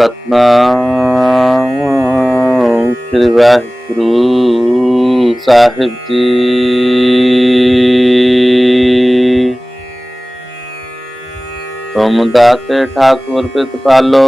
ਸਤਨਾਮ, ਸ੍ਰੀ ਵਾਹਿਗੁਰੂ ਸਾਹਿਬ ਜੀ। ਤੁਮ ਦਾਤੇ ਠਾਕੁਰ ਪਿਤ ਪਾਲੋ।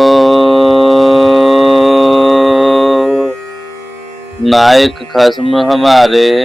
ਨਾਇਕ ਖਸਮ ਹਮਾਰੇ।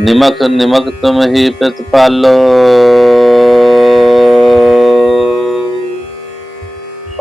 ਨਿਮਕ ਨਿਮਕ ਤੁਮ ਹੀ ਪਿਤ ਪਾਲੋ।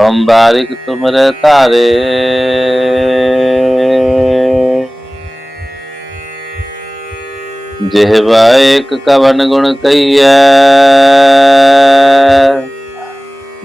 ਹਮ ਬਾਰਿਕ ਤੁਮਰੇ ਧਾਰੇ। ਜਿਹਵਾ ਇੱਕ ਕਵਨ ਗੁਣ ਕਈਐ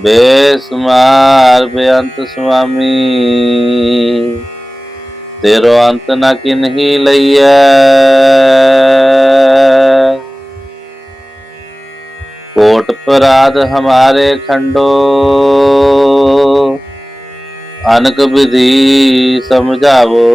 ਬੇਸਮਾਰ ਬੇਅੰਤ ਸੁਆਮੀ, ਤੇਰੋ ਅੰਤ ਨਾ ਕਿਨਹੀ ਲਈਐ। ਕੋਟ ਪਰਾਧ ਹਮਾਰੇ ਖੰਡੋ ਅਨਕ ਵਿਧੀ ਸਮਝਾਵੋ।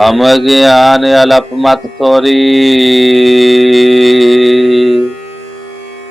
ਹਮ ਗਿਆਨ ਅਲਪ ਮਤ ਥੋਰੀ।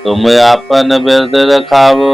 ਤੁਮ ਆਪਨ ਬਿਰਦ ਰਖਾਵੋ।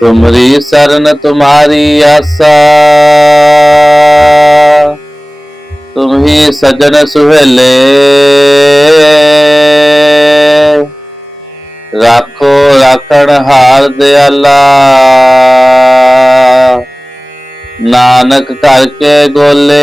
ਤੁਮਰੀ ਸਰਨ ਤੁਮਾਰੀ ਆਸਾ। ਤੁਮਹੀ ਸਜਣ ਸੁਹੇਲੇ। ਰਾਖੋ ਰਾਖਣ ਹਾਰ ਦਿਆਲਾ ਨਾਨਕ ਘਰ ਕੇ ਗੋਲੇ।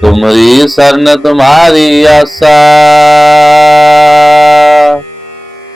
ਤੁਮਰੀ ਸਰਨ ਤੁਮਾਰੀ ਆਸਾ।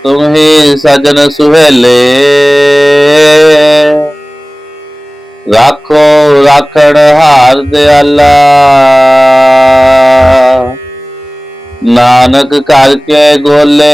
ਤੁਮਹੀ ਸਜਨ ਸੁਹੇਲੇ। ਰੱਖੋ ਰਾਖਣ ਹਾਰ ਦਿਆਲਾ ਨਾਨਕ ਘਰ ਕੇ ਗੋਲੇ।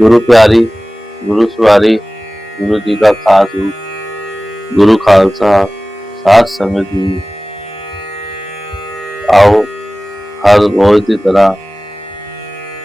ਗੁਰੂ ਪਿਆਰੀ, ਗੁਰੂ ਸਵਾਰੀ, ਗੁਰੂ ਜੀ ਦਾ ਖਾਸ ਰੂਪ, ਗੁਰੂ ਖਾਲਸਾ ਸਾਧ ਸੰਗਤ ਜੀ। ਆਓ, ਹਰ ਰੋਜ਼ ਦੀ ਤਰ੍ਹਾਂ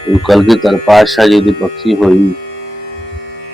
ਗੁਰੂ ਕਲਗੀਧਰ ਪਾਤਸ਼ਾਹ ਜੀ ਦੀ ਬਖਸ਼ੀ ਹੋਈ।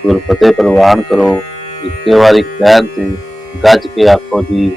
ਗੁਰਪਤੇ ਪ੍ਰਵਾਨ ਕਰੋ, ਇੱਕੇ ਵਾਰੀ ਕਹਿਣ ਤੇ ਗੱਜ ਕੇ ਆਖੋ ਜੀ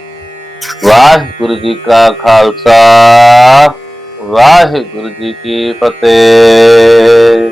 ਵਾਹਿਗੁਰੂ ਜੀ ਕਾ ਖਾਲਸਾ, ਵਾਹਿਗੁਰੂ ਜੀ ਕੀ ਫਤਿਹ।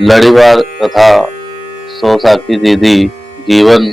ਲੜੀਵਾਰ ਕਥਾ ਸੋ ਸਾਖੀ ਜੀ ਦੀ ਜੀਵਨ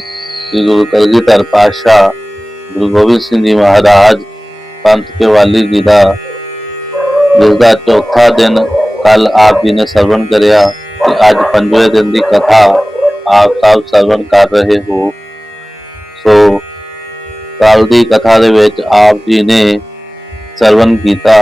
ਸ੍ਰੀ ਗੁਰੂ ਕਲਗੀਧਰ ਪਾਤਸ਼ਾਹ ਗੁਰੂ ਗੋਬਿੰਦ ਸਿੰਘ ਜੀ ਮਹਾਰਾਜ ਪੰਥ ਕੇ ਵਾਲੀ ਜੀ ਦਾ ਜਿਸ ਦਾ ਚੌਥਾ ਦਿਨ ਕੱਲ ਆਪ ਜੀ ਨੇ ਸਰਵਣ ਕਰਿਆ ਤੇ ਅੱਜ ਪੰਜਵੇਂ ਦਿਨ ਦੀ ਕਥਾ ਆਪ ਸਭ ਸਰਵਣ ਕਰ ਰਹੇ ਹੋ। ਸੋ ਕੱਲ ਦੀ ਕਥਾ ਦੇ ਵਿੱਚ ਆਪ ਜੀ ਨੇ ਸਰਵਣ ਕੀਤਾ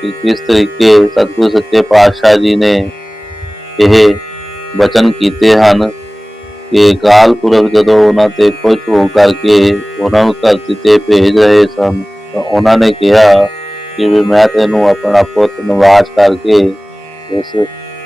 ਕਿ ਕਿਸ ਤਰੀਕੇ ਸਤਿਗੁਰ ਸੱਚੇ ਪਾਤਸ਼ਾਹ ਜੀ ਨੇ ਇਹ ਬਚਨ ਕੀਤੇ ਹਨ ਕਿ ਕਾਲ ਪੁਰਖ ਜਦੋਂ ਉਹਨਾਂ ਤੇ ਖੁਸ਼ ਹੋ ਕਰਕੇ ਉਹਨਾਂ ਨੂੰ ਧਰਤੀ ਤੇ ਭੇਜ ਰਹੇ ਸਨ, ਤਾਂ ਉਹਨਾਂ ਨੇ ਕਿਹਾ ਕਿ ਵੀ ਮੈਂ ਤੈਨੂੰ ਆਪਣਾ ਪੁੱਤ ਨਿਵਾਸ ਕਰਕੇ ਇਸ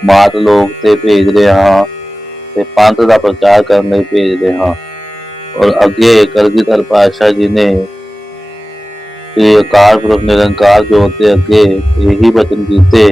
ਮਾਤ ਲੋਕ ਤੇ ਭੇਜ ਰਿਹਾ ਹਾਂ ਤੇ ਪੰਥ ਦਾ ਪ੍ਰਚਾਰ ਕਰਨ ਲਈ ਭੇਜ ਰਿਹਾ ਹਾਂ। ਔਰ ਅੱਗੇ ਕਲਗੀਧਰ ਪਾਤਸ਼ਾਹ ਜੀ ਨੇ ਕਿ ਅਕਾਲ ਪੁਰਖ ਨਿਰੰਕਾਰ ਜੋਤ ਦੇ ਅੱਗੇ ਇਹੀ ਬਚਨ ਕੀਤੇ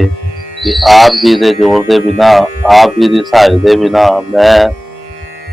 ਕਿ ਆਪ ਜੀ ਦੇ ਜੋਰ ਦੇ ਬਿਨਾ, ਆਪ ਜੀ ਦੀ ਸਹਾਇਤਾ ਦੇ ਬਿਨਾ ਮੈਂ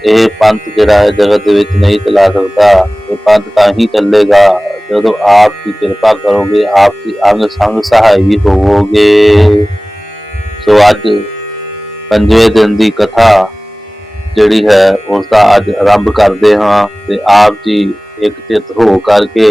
ਇਹ ਪੰਥ ਜਿਹੜਾ ਹੈ ਜਗਤ ਦੇ ਵਿੱਚ ਨਹੀਂ ਚਲਾ ਸਕਦਾ। ਇਹ ਪੰਥ ਤਾਂ ਹੀ ਚੱਲੇਗਾ ਜਦੋਂ ਆਪ ਦੀ ਕਿਰਪਾ ਕਰੋਗੇ, ਆਪ ਦੀ ਅੰਗ ਸੰਗ ਸਹਾਈ ਹੋਵੋਗੇ। ਸੋ ਅੱਜ ਪੰਜਵੇਂ ਦਿਨ ਦੀ ਕਥਾ ਜਿਹੜੀ ਹੈ, ਉਸ ਦਾ ਅੱਜ ਆਰੰਭ ਕਰਦੇ ਹਾਂ ਤੇ ਆਪ ਜੀ ਇੱਕ ਚਿੱਤ ਹੋ ਕਰਕੇ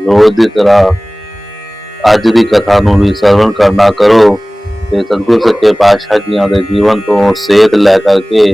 ਰੋਜ਼ ਦੀ ਤਰ੍ਹਾਂ ਅੱਜ ਦੀ ਕਥਾ ਨੂੰ ਵੀ ਸਰਵਣ ਕਰਨਾ ਕਰੋ ਤੇ ਸਤਿਗੁਰ ਸੱਚੇ ਪਾਤਸ਼ਾਹ ਜੀਆਂ ਦੇ ਜੀਵਨ ਤੋਂ ਸੇਧ ਲੈ ਕਰਕੇ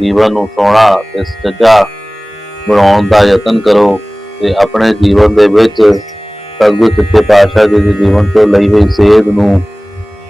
ਜੀਵਨ ਨੂੰ ਸੋਹਣਾ ਤੇ ਸੱਚਾ ਬਣਾਉਣ ਦਾ ਯਤਨ ਕਰੋ ਤੇ ਆਪਣੇ ਜੀਵਨ ਦੇ ਵਿੱਚ ਸਤਿਗੁਰ ਸੱਚੇ ਪਾਤਸ਼ਾਹ ਜੀ ਦੇ ਜੀਵਨ ਤੋਂ ਲਈ ਹੋਈ ਸੇਧ ਨੂੰ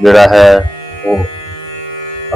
ਜਿਹੜਾ ਹੈ, ਉਹ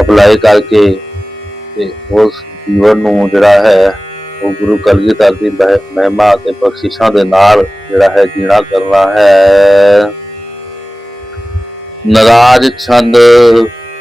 ਅਪਲਾਈ ਕਰਕੇ ਤੇ ਉਸ ਜੀਵਨ ਨੂੰ ਜਿਹੜਾ ਹੈ ਉਹ ਗੁਰੂ ਕਲਗੀਧਰ ਦੀ ਮਹਿਮਾ ਅਤੇ ਬਖਸ਼ਿਸ਼ਾਂ ਦੇ ਨਾਲ ਜਿਹੜਾ ਹੈ ਜੀਣਾ ਕਰਨਾ ਹੈ। ਨਰਾਜ ਛੰਦ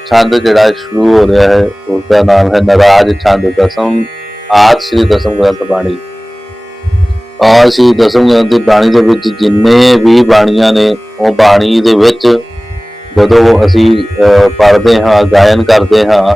ਛੰਦ ਜਿਹੜਾ ਸ਼ੁਰੂ ਹੋ ਰਿਹਾ ਹੈ ਉਸ ਦਾ ਨਾਮ ਹੈ ਨਰਾਜ ਛੰਦ ਦਸਮ ਆਦ ਸ਼੍ਰੀ ਦਸਮ ਗ੍ਰੰਥ ਬਾਣੀ। ਆਦ ਸ਼੍ਰੀ ਦਸਮ ਗ੍ਰੰਥ ਦੀ ਬਾਣੀ ਦੇ ਵਿੱਚ ਜਿੰਨੇ ਵੀ ਬਾਣੀਆਂ ਨੇ ਉਹ ਬਾਣੀ ਦੇ ਵਿੱਚ ਜਦੋਂ ਅਸੀਂ ਅਹ, ਪੜ੍ਹਦੇ ਹਾਂ ਗਾਇਨ ਕਰਦੇ ਹਾਂ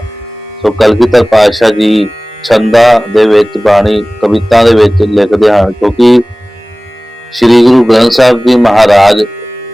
ਸੋ ਕਲਗੀਧਰ ਪਾਤਸ਼ਾਹ ਜੀ ਛੰਦਾ ਦੇ ਵਿੱਚ ਬਾਣੀ ਕਵਿਤਾ ਦੇ ਵਿੱਚ ਲਿਖਦੇ ਹਨ, ਕਿਉਂਕਿ ਸ੍ਰੀ ਗੁਰੂ ਗ੍ਰੰਥ ਸਾਹਿਬ ਜੀ ਮਹਾਰਾਜ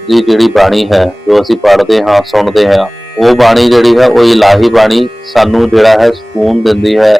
ਦੀ ਜਿਹੜੀ ਬਾਣੀ ਹੈ, ਜੋ ਅਸੀਂ ਪੜ੍ਹਦੇ ਹਾਂ, ਸੁਣਦੇ ਹਾਂ, ਉਹ ਬਾਣੀ ਜਿਹੜੀ ਹੈ, ਉਹ ਇਲਾਹੀ ਬਾਣੀ ਸਾਨੂੰ ਜਿਹੜਾ ਹੈ ਸਕੂਨ ਦਿੰਦੀ ਹੈ,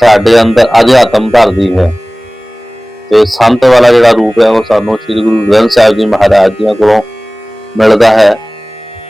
ਸਾਡੇ ਅੰਦਰ ਅਧਿਆਤਮ ਭਰਦੀ ਹੈ। ਤੇ ਸੰਤ ਵਾਲਾ ਜਿਹੜਾ ਰੂਪ ਹੈ, ਉਹ ਸਾਨੂੰ ਸ੍ਰੀ ਗੁਰੂ ਗ੍ਰੰਥ ਸਾਹਿਬ ਜੀ ਮਹਾਰਾਜ ਜੀ ਕੋਲੋਂ ਮਿਲਦਾ ਹੈ।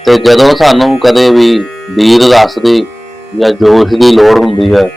ਤੇ ਜਦੋਂ ਸਾਨੂੰ ਕਦੇ ਵੀ ਵੀਰ ਰਸ ਦੀ ਜਾਂ ਜੋਸ਼ ਦੀ ਲੋੜ ਹੁੰਦੀ ਹੈ,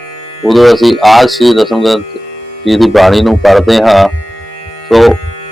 ਉਦੋਂ ਅਸੀਂ ਆਦ ਸ਼੍ਰੀ ਦਸਮ ਗ੍ਰੰਥ ਜੀ ਦੀ ਬਾਣੀ ਨੂੰ ਪੜ੍ਹਦੇ ਹਾਂ। ਸੋ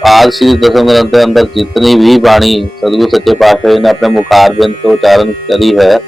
ਆਦ ਸ਼੍ਰੀ ਦਸਮ ਗ੍ਰੰਥ ਦੇ ਅੰਦਰ ਜਿਤਨੀ ਵੀ ਬਾਣੀ ਸਤਿਗੁਰ ਸੱਚੇ ਪਾਤਸ਼ਾਹ ਜੀ ਨੇ ਆਪਣੇ ਮੁਖਾਰ ਬਿੰਦ ਤੋਂ ਉਚਾਰਨ ਕਰੀ ਹੈ,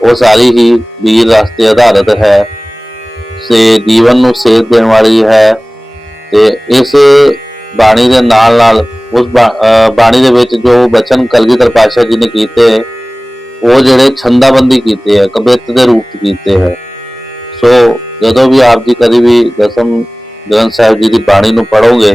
ਉਹ ਸਾਰੀ ਹੀ ਵੀਰ ਰਸ ਤੇ ਆਧਾਰਿਤ ਹੈ। ਸੇ ਜੀਵਨ ਨੂੰ ਸੇਧ ਦੇਣ ਵਾਲੀ ਹੈ ਤੇ ਇਸ ਬਾਣੀ ਦੇ ਨਾਲ ਨਾਲ ਉਸ ਬਾਣੀ ਦੇ ਵਿੱਚ ਜੋ ਬਚਨ ਕਲਗੀਧਰ ਪਾਤਸ਼ਾਹ ਜੀ ਨੇ ਕੀਤੇ ਉਹ ਜਿਹੜੇ ਛੰਦਾਬੰਦੀ ਕੀਤੇ ਹੈ ਕਵਿਤ ਦੇ ਰੂਪ ਚ ਕੀਤੇ ਹੈ ਸੋ ਜਦੋਂ ਵੀ ਆਪ ਜੀ ਕਦੀ ਵੀ ਦਸਮ ਗ੍ਰੰਥ ਸਾਹਿਬ ਜੀ ਦੀ ਬਾਣੀ ਨੂੰ ਪੜੋਗੇ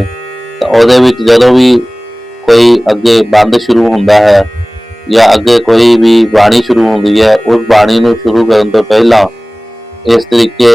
ਤਾਂ ਉਹਦੇ ਵਿੱਚ ਜਦੋਂ ਵੀ ਕੋਈ ਅੱਗੇ ਬੰਦ ਸ਼ੁਰੂ ਹੁੰਦਾ ਹੈ ਜਾਂ ਅੱਗੇ ਕੋਈ ਵੀ ਬਾਣੀ ਸ਼ੁਰੂ ਹੁੰਦੀ ਹੈ, ਉਸ ਬਾਣੀ ਨੂੰ ਸ਼ੁਰੂ ਕਰਨ ਤੋਂ ਪਹਿਲਾਂ ਇਸ ਤਰੀਕੇ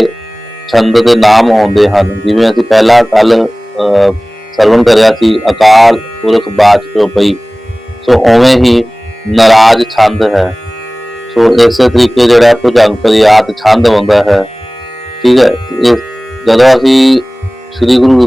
ਛੰਦ ਦੇ ਨਾਮ ਆਉਂਦੇ ਹਨ। ਜਿਵੇਂ ਅਸੀਂ ਪਹਿਲਾਂ ਕੱਲ ਸਰਵਣ ਕਰਿਆ ਸੀ, ਅਕਾਲ ਪੁਰਖ ਬਾਚ ਚੋ ਪਈ ਸੋ ਉਵੇਂ ਹੀ ਨਾਰਾਜ ਛੰਦ ਹੈ। ਸੋ ਇਸੇ ਤਰੀਕੇ ਜਿਹੜਾ ਭੁਜੰਗ ਪ੍ਰਿਆਤ ਛੰਦ ਹੁੰਦਾ ਹੈ। ਠੀਕ ਹੈ, ਇਹ ਜਦੋਂ ਅਸੀਂ ਸ੍ਰੀ ਗੁਰੂ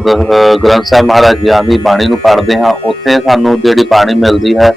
ਗ੍ਰੰਥ ਸਾਹਿਬ ਮਹਾਰਾਜ ਜੀ ਦੀ ਬਾਣੀ ਨੂੰ ਪੜ੍ਹਦੇ ਹਾਂ, ਉੱਥੇ ਸਾਨੂੰ ਜਿਹੜੀ ਬਾਣੀ ਮਿਲਦੀ ਹੈ,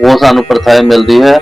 ਉਹ ਸਾਨੂੰ ਪ੍ਰਥਾਏ ਮਿਲਦੀ ਹੈ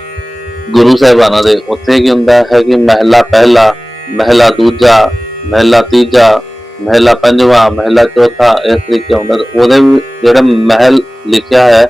ਗੁਰੂ ਸਾਹਿਬਾਨਾਂ ਦੇ। ਉੱਥੇ ਕੀ ਹੁੰਦਾ ਹੈ ਕਿ ਮਹਿਲਾ ਪਹਿਲਾ, ਮਹਿਲਾ ਦੂਜਾ, ਮਹਿਲਾ ਤੀਜਾ, ਮਹਿਲਾ ਪੰਜਵਾਂ, ਮਹਿਲਾ ਚੌਥਾ, ਇਸ ਤਰੀਕੇ ਹੁੰਦਾ ਉਹਦੇ ਵੀ ਜਿਹੜਾ ਮਹਿਲ ਲਿਖਿਆ ਹੈ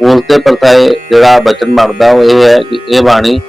ਉਸ ਤੇ ਪ੍ਰਥਾਏ ਜਿਹੜਾ ਬਚਨ ਬਣਦਾ ਉਹ ਇਹ ਹੈ ਕਿ ਇਹ ਬਾਣੀ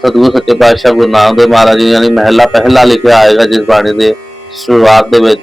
ਸਤਿਗੁਰੂ ਸੱਚੇ ਪਾਤਸ਼ਾਹ ਗੁਰੂ ਨਾਨਕ ਦੇਵ ਮਹਾਰਾਜ ਜੀ ਯਾਨੀ ਮਹਿਲਾ ਪਹਿਲਾ ਲਿਖਿਆ ਆਏਗਾ ਜਿਸ ਬਾਣੀ ਦੇ ਸ਼ੁਰੂਆਤ ਦੇ ਵਿੱਚ।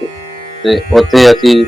ਤੇ ਉੱਥੇ ਅਸੀਂ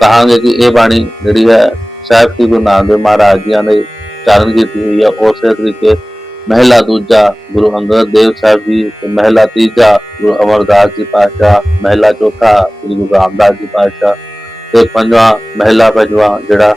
ਕਹਾਂਗੇ ਕਿ ਇਹ ਬਾਣੀ ਜਿਹੜੀ ਹੈ ਸਾਹਿਬ ਸ੍ਰੀ ਗੁਰੂ ਨਾਨਕ ਦੇਵ ਮਹਾਰਾਜ ਜੀ ਨੇ ਚਾਰਨ ਕੀਤੀ ਹੋਈ ਹੈ। ਉਸੇ ਤਰੀਕੇ ਮਹਿਲਾ ਦੂਜਾ ਗੁਰੂ ਅੰਗਦ ਦੇਵ ਸਾਹਿਬ ਜੀ ਤੇ ਮਹਿਲਾ ਤੀਜਾ ਗੁਰੂ ਅਮਰਦਾਸ ਜੀ ਪਾਤਸ਼ਾਹ, ਮਹਿਲਾ ਚੌਥਾ ਸ੍ਰੀ ਗੁਰੂ ਰਾਮਦਾਸ ਜੀ ਪਾਤਸ਼ਾਹ ਤੇ ਪੰਜਵਾਂ ਮਹਿਲਾ ਪੰਜਵਾਂ ਜਿਹੜਾ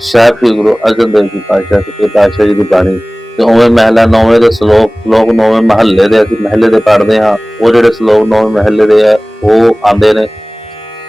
ਸਾਹਿਬ ਸ੍ਰੀ ਗੁਰੂ ਅਰਜਨ ਦੇਵ ਜੀ ਪਾਤਸ਼ਾਹ ਤੇ ਪਾਤਸ਼ਾਹ ਜੀ ਦੀ ਬਾਣੀ। ਤੇ ਉਵੇਂ ਮਹਿਲਾ ਨੌਵੇਂ ਦੇ ਸ਼ਲੋਕ ਸ਼ਲੋਕ ਨੌਵੇਂ ਮਹੱਲੇ ਦੇ, ਅਸੀਂ ਮਹਿਲੇ ਦੇ ਪੜ੍ਹਦੇ ਹਾਂ। ਉਹ ਜਿਹੜੇ ਸ਼ਲੋਕ ਨੌਵੇਂ ਮਹੱਲੇ ਦੇ ਆ, ਉਹ ਆਉਂਦੇ ਨੇ।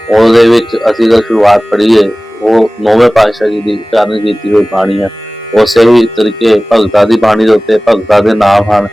ਉਹਦੇ ਵਿੱਚ ਅਸੀਂ ਜਦੋਂ ਸ਼ੁਰੂਆਤ ਪੜ੍ਹੀਏ, ਉਹ ਨੌਵੇਂ ਪਾਤਸ਼ਾਹ ਜੀ ਦੀ ਉਚਾਰਨ ਕੀਤੀ ਹੋਈ ਬਾਣੀ ਹੈ ਉਸੇ ਹੀ ਤਰੀਕੇ ਭਗਤਾਂ ਦੀ ਬਾਣੀ ਦੇ ਉੱਤੇ ਭਗਤਾਂ ਦੇ ਨਾਮ ਹਨ।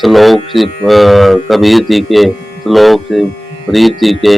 ਸ਼ਲੋਕ ਸੀ ਕਬੀਰ ਜੀ ਕੇ, ਸ਼ਲੋਕ ਸੀ ਫਰੀਦ ਜੀ ਕੇ।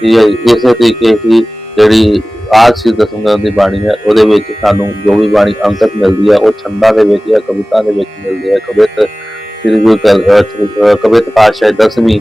ਠੀਕ ਹੈ ਜੀ। ਇਸੇ ਤਰੀਕੇ ਹੀ ਜਿਹੜੀ ਆਜ ਸੀ ਦਸਮ ਦੀ ਬਾਣੀ ਹੈ, ਉਹਦੇ ਵਿੱਚ ਸਾਨੂੰ ਜੋ ਵੀ ਬਾਣੀ ਅੰਕਤ ਮਿਲਦੀ ਹੈ, ਉਹ ਛੰਦਾਂ ਦੇ ਵਿੱਚ ਜਾਂ ਕਵਿਤਾ ਦੇ ਵਿੱਚ ਮਿਲਦੀ ਹੈ। ਕਵਿਤ ਸ੍ਰੀ ਗੁਰੂ ਕਲ- ਕਵਿਤ ਪਾਤਸ਼ਾਹ ਦਸਵੀਂ,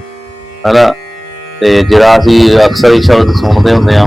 ਹਨਾ? ਤੇ ਜਿਹੜਾ ਅਸੀਂ ਅਕਸਰ ਹੀ ਸ਼ਬਦ ਸੁਣਦੇ ਹੁੰਦੇ ਆ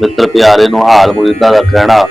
ਮਿੱਤਰ ਪਿਆਰੇ ਨੂੰ ਹਾਲ ਮੁਰੀਦਾਂ ਦਾ ਕਹਿਣਾ,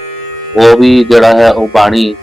ਉਹ ਵੀ ਜਿਹੜਾ ਹੈ, ਉਹ ਬਾਣੀ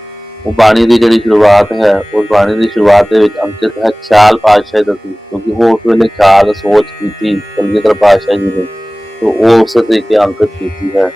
ਉਹ ਬਾਣੀ ਦੀ ਜਿਹੜੀ ਸ਼ੁਰੂਆਤ ਹੈ ਉਸ ਬਾਣੀ ਦੀ ਸ਼ੁਰੂਆਤ ਦੇ ਵਿੱਚ ਅੰਕਿਤ ਹੈ, ਖਿਆਲ ਪਾਤਸ਼ਾਹ ਦਸਵੀਂ, ਕਿਉਂਕਿ ਉਹ ਉਸ ਵੇਲੇ ਖਿਆਲ, ਸੋਚ ਕੀਤੀ ਕਲਗੀਧਰ ਪਾਤਸ਼ਾਹ ਜੀ ਨੇ। तो वो उस तरीके अंकित की है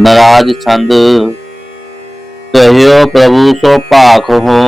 नाराज छंद कहियो प्रभु सो पाख हो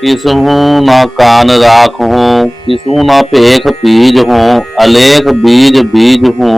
किसहू ना कान राख हो किसू ना पेख बीज हो अलेख बीज बीज हो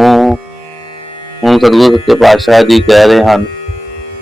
ਹੁਣ ਸਤਿਗੁਰੂ ਸੱਚੇ ਪਾਤਸ਼ਾਹ ਜੀ ਕਹਿ ਰਹੇ ਹਨ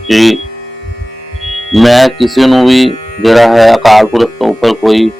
ਕਿ ਮੈਂ ਕਿਸੇ ਨੂੰ ਵੀ ਜਿਹੜਾ ਹੈ ਅਕਾਲ ਪੁਰਖ ਤੋਂ ਉੱਪਰ ਕੋਈ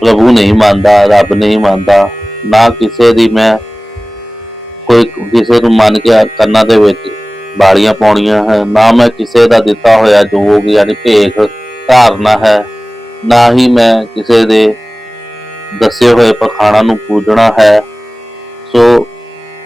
ਪ੍ਰਭੂ ਨਹੀਂ ਮੰਨਦਾ ਰੱਬ ਨਹੀਂ ਮੰਨਦਾ ਨਾ ਕਿਸੇ ਦੀ ਮੈਂ ਕੋਈ ਕਿਸੇ ਨੂੰ ਮੰਨ ਕੇ ਕੰਨਾਂ ਦੇ ਵਿੱਚ ਬਾਲੀਆਂ ਪਾਉਣੀਆਂ ਹੈ, ਨਾ ਮੈਂ ਕਿਸੇ ਦਾ ਦਿੱਤਾ ਹੋਇਆ ਜੋਗ ਯਾਨੀ ਭੇਖ ਧਾਰਨਾ ਹੈ, ਨਾ ਹੀ ਮੈਂ ਕਿਸੇ ਦੇ ਦੱਸੇ ਹੋਏ ਪਖਾਣਾ ਨੂੰ ਪੂਜਣਾ ਹੈ। ਸੋ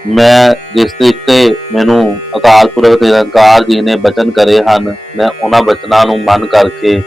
ਮੈਂ ਜਿਸ ਤਰੀਕੇ ਮੈਨੂੰ ਅਕਾਲ ਪੁਰਖ ਤੇ ਨਿਰੰਕਾਰ ਜੀ ਨੇ ਬਚਨ ਕਰੇ ਹਨ, ਮੈਂ ਉਹਨਾਂ ਬਚਨਾਂ ਨੂੰ ਮੰਨ ਕਰਕੇ,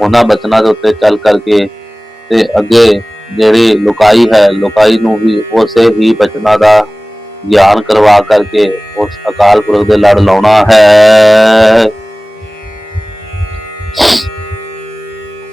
ਉਹਨਾਂ ਬਚਨਾਂ ਦੇ ਉੱਤੇ ਚੱਲ ਕਰਕੇ ਤੇ ਅੱਗੇ ਜਿਹੜੀ ਲੁਕਾਈ ਹੈ, ਲੁਕਾਈ ਨੂੰ ਵੀ ਉਸੇ ਹੀ ਬਚਨਾਂ ਦਾ ਗਿਆਨ ਕਰਵਾ ਕਰਕੇ ਉਸ ਅਕਾਲ ਪੁਰਖ ਦੇ ਲੜ ਲਾਉਣਾ ਹੈ।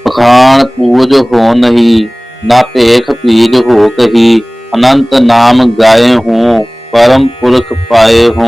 ਪਖਾਨ ਪੂਜ ਹੋ ਨਹੀਂ, ਨਾ ਭੇਖ ਪੀਜ ਹੋ ਕਹੀ, ਅਨੰਤ ਨਾਮ ਗਾਏ ਹੋ, ਪਰਮ ਪੁਰਖ ਪਾਏ ਹੋ।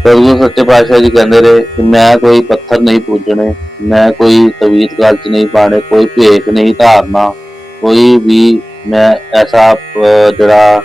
ਸਤਿਗੁਰੂ ਸੱਚੇ ਪਾਤਸ਼ਾਹ ਜੀ ਕਹਿੰਦੇ ਰਹੇ ਕਿ ਮੈਂ ਕੋਈ ਪੱਥਰ ਨਹੀਂ ਪੂਜਣੇ, ਮੈਂ ਕੋਈ ਤਵੀਤ ਗੱਲ ਚ ਨਹੀਂ ਪਾਣੇ ਕੋਈ ਭੇਖ ਨਹੀਂ ਧਾਰਨਾ, ਕੋਈ ਵੀ ਮੈਂ ਐਸਾ ਅਹ, ਜਿਹੜਾ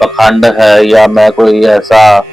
ਪਖੰਡ ਹੈ ਜਾਂ ਮੈਂ ਕੋਈ ਐਸਾ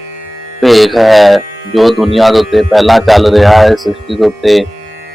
ਭੇਖ ਹੈ ਜੋ ਦੁਨੀਆ ਦੇ ਉੱਤੇ ਪਹਿਲਾਂ ਚੱਲ ਰਿਹਾ ਹੈ ਸ੍ਰਿਸ਼ਟੀ ਦੇ ਉੱਤੇ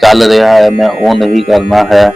ਚੱਲ ਰਿਹਾ ਹੈ ਮੈਂ ਉਹ ਨਹੀਂ ਕਰਨਾ ਹੈ।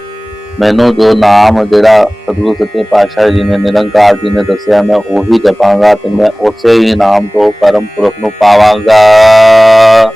ਮੈਨੂੰ ਜੋ ਨਾਮ ਜਿਹੜਾ ਸਤਿਗੁਰੂ ਸੱਚੇ ਪਾਤਸ਼ਾਹ ਜੀ ਨੇ ਨਿਰੰਕਾਰ ਜੀ ਨੇ ਦੱਸਿਆ ਮੈਂ ਉਹੀ ਜਪਾਂਗਾ ਤੇ ਮੈਂ ਉਸੇ ਹੀ ਨਾਮ ਤੋਂ ਪਰਮ ਪੁਰਖ ਨੂੰ ਪਾਵਾਂਗਾ।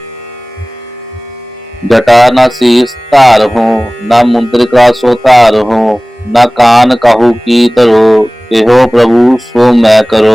ਜਟਾ ਨਾ ਸੀਸ ਧਾਰ ਹੋ ਨਾ ਮੁੰਦਰਿਕਾ ਸੋ ਧਾਰ ਹੋ ਨਾ ਕਾਨ ਕਹੂ ਕੀ ਤਰੋ ਕਿਹੋ ਪ੍ਰਭੂ ਸੋ ਮੈਂ ਕਰੋ।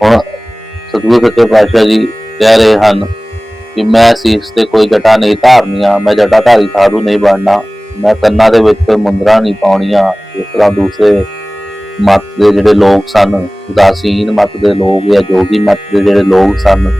ਹੁਣ ਸਤਿਗੁਰੂ ਸੱਚੇ ਪਾਤਸ਼ਾਹ ਜੀ ਕਹਿ ਰਹੇ ਹਨ ਕਿ ਮੈਂ ਸੀਸ ਤੇ ਕੋਈ ਜਟਾ ਨਹੀਂ ਧਾਰਨੀਆਂ, ਮੈਂ ਜਟਾ ਧਾਰੀ ਸਾਧੂ ਨਹੀਂ ਬਣਨਾ, ਮੈਂ ਕੰਨਾਂ ਦੇ ਵਿੱਚ ਕੋਈ ਮੁੰਦਰਾ ਨਹੀਂ ਪਾਉਣੀਆਂ, ਇਸ ਤਰ੍ਹਾਂ ਦੂਸਰੇ ਮਤ ਦੇ ਜਿਹੜੇ ਲੋਕ ਸਨ, ਉਦਾਸੀਨ ਮਤ ਦੇ ਲੋਕ ਜਾਂ ਜੋਗੀ ਮਤ ਦੇ ਜਿਹੜੇ ਲੋਕ ਸਨ,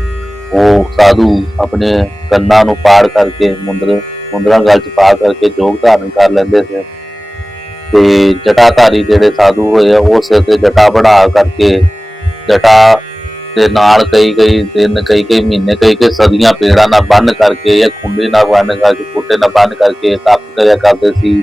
ਉਹ ਸਾਧੂ ਆਪਣੇ ਕੰਨਾਂ ਨੂੰ ਪਾੜ ਕਰਕੇ ਮੁੰਦਰ ਮੁੰਦਰਾ ਗਲ ਚ ਪਾ ਕਰਕੇ ਜੋਗ ਧਾਰਨ ਕਰ ਲੈਂਦੇ ਸੀ। ਤੇ ਜਟਾਧਾਰੀ ਜਿਹੜੇ ਸਾਧੂ ਹੋਏ ਆ, ਉਹ ਸਿਰ ਤੇ ਜਟਾ ਬਣਾ ਕਰਕੇ ਜਟਾ ਦੇ ਨਾਲ ਕਈ ਕਈ ਦਿਨ, ਕਈ ਕਈ ਮਹੀਨੇ, ਕਈ ਕਈ ਸਦੀਆਂ ਪੇੜਾਂ ਨਾਲ ਬੰਨ ਕਰਕੇ ਜਾਂ ਖੁੰਡੇ ਨਾਲ ਬੰਨ ਕਰਕੇ ਕੁੱਟੇ ਨਾਲ ਬੰਨ ਕਰਕੇ ਤਪ ਕਰਿਆ ਕਰਦੇ ਸੀ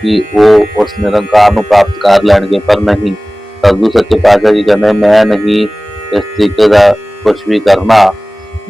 ਕਿ ਉਹ ਉਸ ਨਿਰੰਕਾਰ ਨੂੰ ਪ੍ਰਾਪਤ ਕਰ ਲੈਣਗੇ। ਪਰ ਨਹੀਂ ਸਤਿਗੁਰੂ ਸੱਚੇ ਪਾਤਸ਼ਾਹ ਜੀ ਕਹਿੰਦੇ, ਮੈਂ ਨਹੀਂ ਇਸ ਤਰੀਕੇ ਦਾ ਕੁਝ ਵੀ ਕਰਨਾ,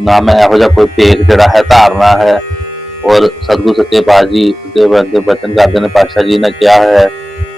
ਨਾ ਮੈਂ ਇਹੋ ਜਿਹਾ ਕੋਈ ਭੇਖ ਜਿਹੜਾ ਹੈ ਧਾਰਨਾ ਹੈ। ਔਰ ਸਤਿਗੁਰੂ ਸੱਚੇ ਪਾਤਸ਼ਾਹ ਜੀ ਦੇ ਬੰਦੇ ਬਚਨ ਕਰਦੇ ਨੇ, ਪਾਤਸ਼ਾਹ ਜੀ ਨੇ ਕਿਹਾ ਹੈ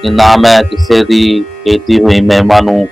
ਕਿ ਨਾ ਮੈਂ ਕਿਸੇ ਦੀ ਕੀਤੀ ਹੋਈ ਮਹਿਮਾ ਨੂੰ,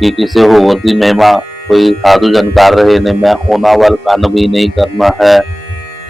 ਕਿ ਕਿਸੇ ਹੋਰ ਦੀ ਮਹਿਮਾ ਕੋਈ ਸਾਧੂ ਜਨ ਕਰ ਰਹੇ ਨੇ, ਮੈਂ ਉਹਨਾਂ ਵੱਲ ਕੰਨ ਵੀ ਨਹੀਂ ਕਰਨਾ ਹੈ।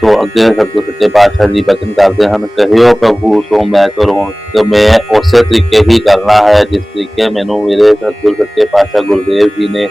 ਸੋ ਅੱਗੇ ਸਤਿਗੁਰੂ ਸੱਚੇ ਪਾਤਸ਼ਾਹ ਜੀ ਬਚਨ ਕਰਦੇ ਹਨ, ਕਹਿਓ ਪ੍ਰਭੂ, ਸੋ ਮੈਂ ਕਰੂੰ ਤੇ ਮੈਂ ਉਸੇ ਤਰੀਕੇ ਹੀ ਕਰਨਾ ਹੈ, ਜਿਸ ਤਰੀਕੇ ਮੈਨੂੰ ਮੇਰੇ ਸਤਿਗੁਰ ਸੱਚੇ ਪਾਤਸ਼ਾਹ ਗੁਰਦੇਵ ਜੀ ਨੇ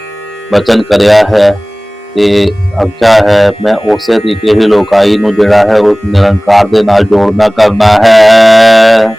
ਬਚਨ ਕਰਿਆ ਹੈ। ਤੇ ਅੱਛਾ ਹੈ, ਮੈਂ ਉਸੇ ਤਰੀਕੇ ਹੀ ਲੋਕਾਈ ਨੂੰ ਜਿਹੜਾ ਹੈ ਉਸ ਨਿਰੰਕਾਰ ਦੇ ਨਾਲ ਜੋੜਨਾ ਕਰਨਾ ਹੈ।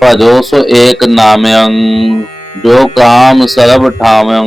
ਭਜੋ ਸੋ ਏਕ ਨਾਮਯੰ, ਜੋ ਕਾਮ ਸਰਬ ਠਾਵੰ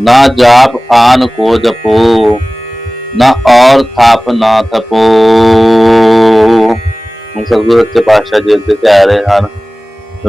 ਨਾ ਜਾਪ ਆਨ ਕੋ ਜਪੋ, ਨਾ ਔਰ ਥਾਪ ਨਾ ਥਪੋ। ਹੁਣ ਸਤਿਗੁਰੂ ਸੱਚੇ ਪਾਤਸ਼ਾਹ ਜੀ ਅੱਗੇ ਕਹਿ ਰਹੇ ਹਨ,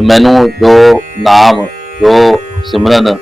ਮੈਨੂੰ ਜੋ ਨਾਮ, ਜੋ ਸਿਮਰਨ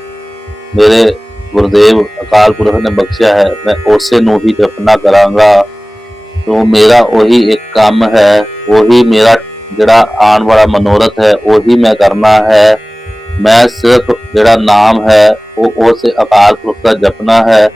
ਮੇਰੇ ਗੁਰਦੇਵ ਅਕਾਲ ਪੁਰਖ ਨੇ ਬਖਸ਼ਿਆ ਹੈ, ਮੈਂ ਉਸੇ ਨੂੰ ਹੀ ਜਪਨਾ ਕਰਾਂਗਾ। ਤੋਂ ਮੇਰਾ ਉਹੀ ਇੱਕ ਕੰਮ ਹੈ, ਉਹੀ ਮੇਰਾ ਜਿਹੜਾ ਆਉਣ ਵਾਲਾ ਮਨੋਰਥ ਹੈ, ਉਹੀ ਮੈਂ ਕਰਨਾ ਹੈ। ਮੈਂ ਸਿਰਫ ਜਿਹੜਾ ਨਾਮ ਹੈ, ਉਹ ਉਸੇ ਅਕਾਲ ਪੁਰਖ ਦਾ ਜਪਣਾ ਹੈ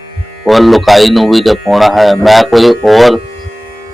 ਔਰ ਲੁਕਾਈ ਨੂੰ ਵੀ ਜਪਾਉਣਾ ਹੈ। ਮੈਂ ਕੋਈ ਹੋਰ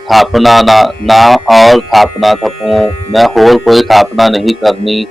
ਥਾਪਨਾ ਨਾ ਨਾ ਔਰ ਥਾਪਨਾ ਥਪੂ, ਮੈਂ ਹੋਰ ਕੋਈ ਥਾਪਨਾ ਨਹੀਂ ਕਰਨੀ।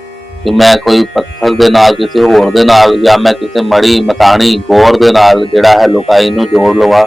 ਕਿ ਮੈਂ ਕੋਈ ਪੱਥਰ ਦੇ ਨਾਲ, ਕਿਸੇ ਹੋਰ ਦੇ ਨਾਲ ਜਾਂ ਮੈਂ ਕਿਸੇ ਮੜੀ ਮਤਾਣੀ ਗੋਰ ਦੇ ਨਾਲ ਜਿਹੜਾ ਹੈ ਲੁਕਾਈ ਨੂੰ ਜੋੜ ਲਵਾ।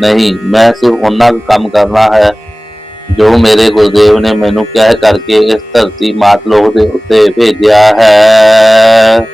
ਨਹੀਂ, ਮੈਂ ਸਿਰਫ ਉਹਨਾਂ ਕੁ ਕੰਮ ਕਰਨਾ ਹੈ ਜੋ ਮੇਰੇ ਗੁਰਦੇਵ ਨੇ ਮੈਨੂੰ ਕਹਿ ਕਰਕੇ ਇਸ ਧਰਤੀ ਮਾਤ ਲੋਕ ਦੇ ਉੱਤੇ ਭੇਜਿਆ ਹੈ।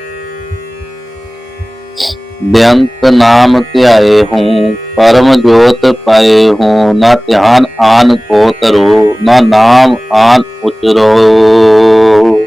ਬੇਅੰਤ ਨਾਮ ਧਿਆਏ ਹੂੰ, ਪਰਮ ਜੋਤ ਪਾਏ ਹੂੰ, ਨਾ ਧਿਆਨ ਆਨ ਕੋ ਤਰੋ, ਨਾ ਨਾਮ ਆਨ ਉਚਰੋ।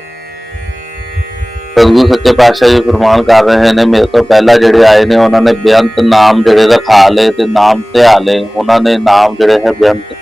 ਸਤਿਗੁਰੂ ਸੱਚੇ ਪਾਤਸ਼ਾਹ ਜੀ ਫਰਮਾਨ ਕਰ ਰਹੇ ਨੇ, ਮੇਰੇ ਤੋਂ ਪਹਿਲਾਂ ਜਿਹੜੇ ਆਏ ਨੇ, ਉਹਨਾਂ ਨੇ ਬੇਅੰਤ ਨਾਮ ਜਿਹੜੇ ਰਖਾ ਲਏ ਤੇ ਨਾਮ ਧਿਆ ਲਏ। ਉਹਨਾਂ ਨੇ ਨਾਮ ਜਿਹੜੇ ਹੈ ਬੇਅੰਤ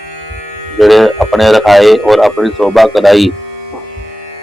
ਜਿਹੜੇ ਆਪਣੇ ਰਖਾਏ ਔਰ ਆਪਣੀ ਸੋਭਾ ਕਰਾਈ।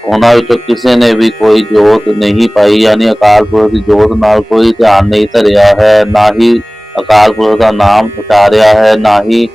ਉਹਨਾਂ ਵਿੱਚੋਂ ਕਿਸੇ ਨੇ ਵੀ ਕੋਈ ਜੋਤ ਨਹੀਂ ਪਾਈ, ਯਾਨੀ ਅਕਾਲ ਪੁਰਖ ਦੀ ਜੋਤ ਨਾਲ ਕੋਈ ਧਿਆਨ ਨਹੀਂ ਧਰਿਆ ਹੈ, ਨਾ ਹੀ ਅਕਾਲ ਪੁਰਖ ਦਾ ਨਾਮ ਉਚਾਰਿਆ ਹੈ, ਨਾ ਹੀ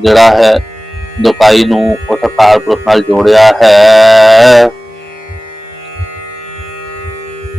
ਜਿਹੜਾ ਹੈ ਦੁਕਾਈ ਨੂੰ ਉਸ ਅਕਾਲ ਪੁਰਖ ਨਾਲ ਜੋੜਿਆ ਹੈ।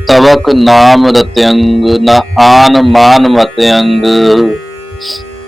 ਤਵਕ ਨਾਮ ਰਤਿਅੰਗ ਨਾ ਆਨ ਮਾਨ ਮਤਿਅੰਗ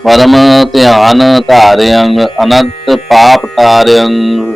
ਪਰਮ ਧਿਆਨ ਧਾਰਿਅੰਗ ਅਨੰਤ ਪਾਪ ਤਾਰਿਅੰਗ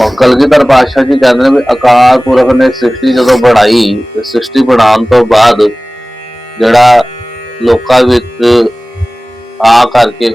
ਔਰ ਕਲਗੀਧਰ ਪਾਤਸ਼ਾਹ ਜੀ ਕਹਿੰਦੇ ਨੇ ਵੀ ਅਕਾਲ ਪੁਰਖ ਨੇ ਸ੍ਰਿਸ਼ਟੀ ਜਦੋਂ ਬਣਾਈ, ਤੇ ਸ੍ਰਿਸ਼ਟੀ ਬਣਾਉਣ ਤੋਂ ਬਾਅਦ ਜਿਹੜਾ ਲੋਕਾਂ ਵਿੱਚ ਆ ਕਰਕੇ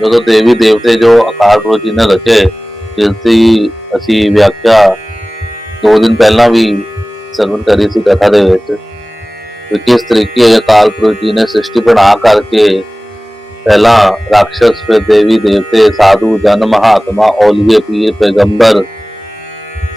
ਜਦੋਂ ਦੇਵੀ ਦੇਵਤੇ ਜੋ ਅਕਾਲ ਪੁਰਖ ਜੀ ਨੇ ਰਚੇ, ਜਿਸ ਦੀ ਅਸੀਂ ਵਿਆਖਿਆ ਦੋ ਦਿਨ ਪਹਿਲਾਂ ਵੀ ਸਰਵਨ ਕਰੀ ਸੀ ਕਥਾ ਦੇ ਵਿੱਚ ਕਿ ਕਿਸ ਤਰੀਕੇ ਅਕਾਲ ਪੁਰਖ ਜੀ ਨੇ ਸ੍ਰਿਸ਼ਟੀ ਬਣਾ ਕਰਕੇ ਪਹਿਲਾਂ ਰਾਖਸ਼ ਫਿਰ ਦੇਵੀ ਦੇਵਤੇ, ਸਾਧੂ, ਜਨ, ਮਹਾਤਮਾ, ਔਲੀਏ, ਪੀਰ, ਪੈਗੰਬਰ,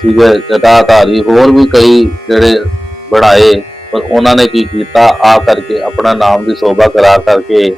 ਠੀਕ ਹੈ, ਜਟਾਧਾਰੀ, ਹੋਰ ਵੀ ਕਈ ਜਿਹੜੇ ਬਣਾਏ, ਪਰ ਉਹਨਾਂ ਨੇ ਕੀ ਕੀਤਾ? ਆ ਕਰਕੇ ਆਪਣਾ ਨਾਮ ਦੀ ਸੋਭਾ ਕਰਾ ਕਰਕੇ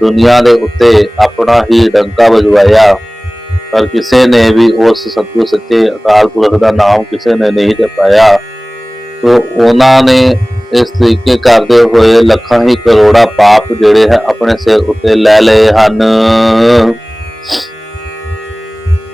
ਦੁਨੀਆ ਦੇ ਉੱਤੇ ਆਪਣਾ ਹੀ ਡੰਕਾ ਵਜਵਾਇਆ। ਪਰ ਕਿਸੇ ਨੇ ਵੀ ਉਸ ਸਤਿਗੁਰ ਸੱਚੇ ਅਕਾਲ ਪੁਰਖ ਦਾ ਨਾਮ ਕਿਸੇ ਨੇ ਨਹੀਂ ਜਪਾਇਆ। ਸੋ ਉਹਨਾਂ ਨੇ ਇਸ ਤਰੀਕੇ ਕਰਦੇ ਹੋਏ ਲੱਖਾਂ ਹੀ ਕਰੋੜਾ ਪਾਪ ਜਿਹੜੇ ਹੈ ਆਪਣੇ ਸਿਰ ਉੱਤੇ ਲੈ ਲਏ ਹਨ।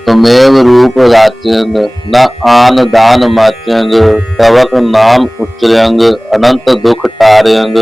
ਤਾਂ ਰੂਪ ਰਾਚੰਦ ਨਾ ਆਨ ਦਾਨ ਮਾਚੰਦ ਤਵਕ ਨਾਮ ਉਚਰੰਗ, ਅਨੰਤ ਦੁਖ ਟਾਰਯੰਗ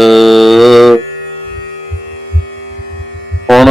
ਹੁਣ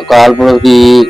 ਅਕਾਲ ਪੁਰਖ ਜੀ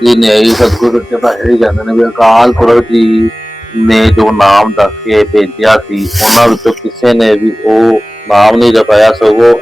ਦੀ ਨਿਆਈ ਸਤਿਗੁਰੂ ਸੱਚੇ ਪਾਤਸ਼ਾਹ ਜੀ ਨੇ, ਵੀ ਅਕਾਲ ਪੁਰਖ ਜੀ ਨੇ ਜੋ ਨਾਮ ਦੱਸ ਕੇ ਭੇਜਿਆ ਸੀ, ਉਹਨਾਂ ਵਿੱਚੋਂ ਕਿਸੇ ਨੇ ਵੀ ਉਹ ਨਾਮ ਨਹੀਂ ਜਪਾਇਆ, ਸਗੋਂ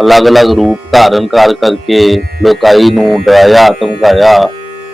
ਅਲੱਗ-ਅਲੱਗ ਰੂਪ ਧਾਰਨ ਕਰ ਕਰਕੇ ਲੋਕਾਈ ਨੂੰ ਡਰਾਇਆ, ਧਮਕਾਇਆ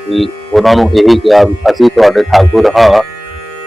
ਵੀ ਉਹਨਾਂ ਨੂੰ ਇਹੀ ਕਿਹਾ ਵੀ ਅਸੀਂ ਤੁਹਾਡੇ ਠਾਕੁਰ ਹਾਂ।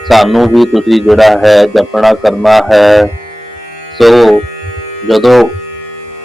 ਸਾਨੂੰ ਵੀ ਤੁਸੀਂ ਜਿਹੜਾ ਹੈ ਜਪਣਾ ਕਰਨਾ ਹੈ। ਸੋ ਜਦੋਂ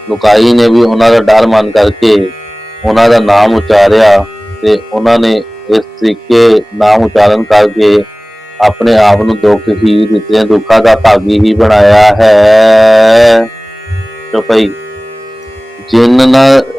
ਲੁਕਾਈ ਨੇ ਵੀ ਉਹਨਾਂ ਦਾ ਡਰ ਮੰਨ ਕਰਕੇ ਉਹਨਾਂ ਦਾ ਨਾਮ ਉਚਾਰਿਆ ਤੇ ਉਹਨਾਂ ਨੇ ਇਸ ਤਰੀਕੇ ਨਾਮ ਉਚਾਰਨ ਕਰਕੇ ਆਪਣੇ ਆਪ ਨੂੰ ਦੁੱਖ ਹੀ ਦਿੱਤੇ ਦੁੱਖਾਂ ਦਾ ਭਾਗੀ ਹੀ ਬਣਾਇਆ ਹੈ। ਤੋ ਜਿਨ ਨ,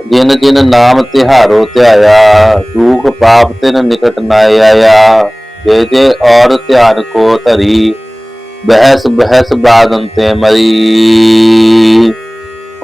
ਜਿਨ ਜਿਨ ਨਾਮ ਤਿਹਾਰੋ ਧਿਆਇਆ, ਦੁਖ ਪਾਪ ਤਿਨ ਨਿਕਟ ਨਾ ਆਇਆ। ਜੇ ਜੇ ਔਰ ਧਿਆਨ ਕੋ ਧਰੀ, ਬਹਿਸ ਬਹਿਸ ਬਾਦਨ ਤੇ ਮਰੀ।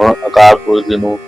ਹੁਣ ਅਕਾਲ ਪੁਰਖ ਜੀ ਨੂੰ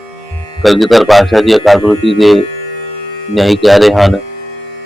ਕਲਗੀਧਰ ਪਾਤਸ਼ਾਹ ਜੀ, ਅਕਾਲ ਪੁਰਖ ਜੀ ਦੇ ਨਿਆਈ ਕਹਿ ਰਹੇ ਹਨ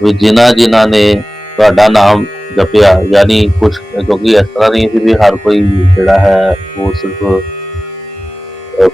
ਵੀ ਜਿਨ੍ਹਾਂ ਜਿਨ੍ਹਾਂ ਨੇ ਤੁਹਾਡਾ ਨਾਮ ਜਪਿਆ ਯਾਨੀ ਕੁਝ ਕਿਉਂਕਿ ਇਸ ਤਰ੍ਹਾਂ ਨਹੀਂ ਸੀ ਵੀ ਹਰ ਕੋਈ ਜਿਹੜਾ ਹੈ, ਉਹ ਸਿਰਫ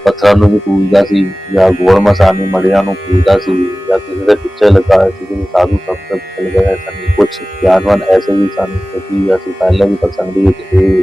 ਪੱਥਰਾਂ ਨੂੰ ਵੀ ਪੂਜਦਾ ਸੀ, ਜਾਂ ਗੋਲ ਮਸਾਨੀ ਮੜਿਆਂ ਨੂੰ ਪੂਜਦਾ ਸੀ, ਜਾਂ ਕਿਸੇ ਦੇ ਪਿੱਛੇ ਲੱਗਾ ਹੋਇਆ ਸੀ ਜਿਵੇਂ ਸਾਧੂ ਸੰਤ ਦੇ ਪਿੱਛੇ ਲੱਗਾ ਹੋਇਆ ਸੀ ਕੁਝ ਗਿਆਨਵਾਨ ਐਸੇ ਵੀ ਸਨ ਕਿ ਅਸੀਂ ਪਹਿਲਾਂ ਵੀ ਪ੍ਰਸੰਗ ਦੇ ਵਿੱਚ ਇਹ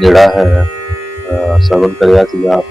ਜਿਹੜਾ ਹੈ, ਅਹ ਕਰਿਆ ਸੀਗਾ।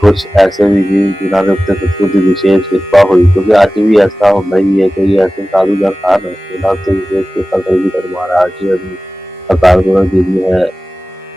ਕੁਝ ਐਸੇ ਵੀ ਜੀ ਜਿਨ੍ਹਾਂ ਦੇ ਉੱਤੇ ਸਤਿਗੁਰ ਦੀ ਵਿਸ਼ੇਸ਼ ਕਿਰਪਾ ਹੋਈ, ਕਿਉਂਕਿ ਅੱਜ ਵੀ ਐਸਾ ਹੁੰਦਾ ਹੀ ਹੈ, ਕਈ ਐਸੇ ਸਾਧੂ ਜਾਂ ਹਨ ਜਿਨ੍ਹਾਂ ਤੇ ਵਿਸ਼ੇਸ਼ ਕਿਰਪਾ ਕਰੀ ਕਰ ਮਹਾਰਾਜ ਜੀ ਦੀ ਅਕਾਲ ਪੁਰਖ ਜੀ ਦੀ ਹੈ,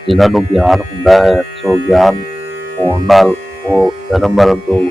ਜਿਨ੍ਹਾਂ ਨੂੰ ਗਿਆਨ ਹੁੰਦਾ ਹੈ, ਸੋ ਗਿਆਨ ਹੋਣ ਨਾਲ ਉਹ ਜਨਮ ਮਰਨ ਤੋਂ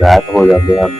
ਰਹਿਤ ਹੋ ਜਾਂਦੇ ਹਨ।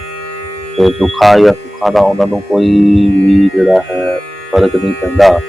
ਤੇ ਦੁੱਖਾਂ ਜਾਂ ਸੁੱਖਾਂ ਦਾ ਉਹਨਾਂ ਨੂੰ ਕੋਈ ਵੀ ਜਿਹੜਾ ਹੈ, ਫ਼ਰਕ ਨਹੀਂ ਪੈਂਦਾ।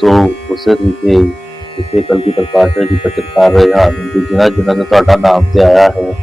ਸੋ ਉਸੇ ਤਰੀਕੇ ਜਿੱਥੇ ਕਲਗੀ ਪਾਤਸ਼ਾਹ ਦੀ ਬਚਨ ਕਰ ਰਹੇ ਹਨ, ਕਿ ਜਿਨ੍ਹਾਂ ਜਿਨ੍ਹਾਂ ਨੇ ਤੁਹਾਡਾ ਨਾਮ ਤੇ ਆਇਆ ਹੈ,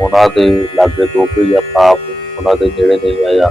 ਉਹਨਾਂ ਦੇ ਲਾਗੇ ਦੁੱਖ ਜਾਂ ਪਾਪ ਉਹਨਾਂ ਦੇ ਨੇੜੇ ਨਹੀਂ ਆਇਆ।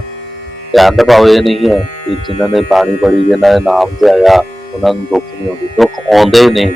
ਧਿਆਨ ਦਾ ਭਾਵ ਇਹ ਨਹੀਂ ਹੈ ਕਿ ਜਿਨ੍ਹਾਂ ਨੇ ਪਾਣੀ ਪੜ੍ਹੀ, ਜਿਨ੍ਹਾਂ ਦੇ ਨਾਮ ਤੇ ਆਇਆ, ਉਹਨਾਂ ਨੂੰ ਦੁੱਖ ਨਹੀਂ ਆਉਂਦੀ। ਦੁੱਖ ਆਉਂਦੇ ਨੇ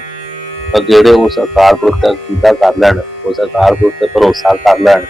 ਪਰ ਜਿਹੜੇ ਉਸ ਅਕਾਲ ਪੁਰਖ ਦਾ ਕੀਦਾ ਕਰ ਲੈਣ ਉਸ ਅਕਾਲ ਪੁਰਖ ਤੇ ਭਰੋਸਾ ਕਰ ਲੈਣ।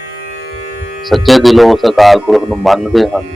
ਸੱਚੇ ਦਿਲੋਂ ਉਸ ਅਕਾਲ ਪੁਰਖ ਨੂੰ ਮੰਨਦੇ ਹਨ।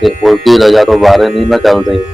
ਤੇ ਉਲਟੀ ਰਜਾ ਤੋਂ ਬਾਹਰ ਨਹੀਂ ਨਾ ਚੱਲਦੇ।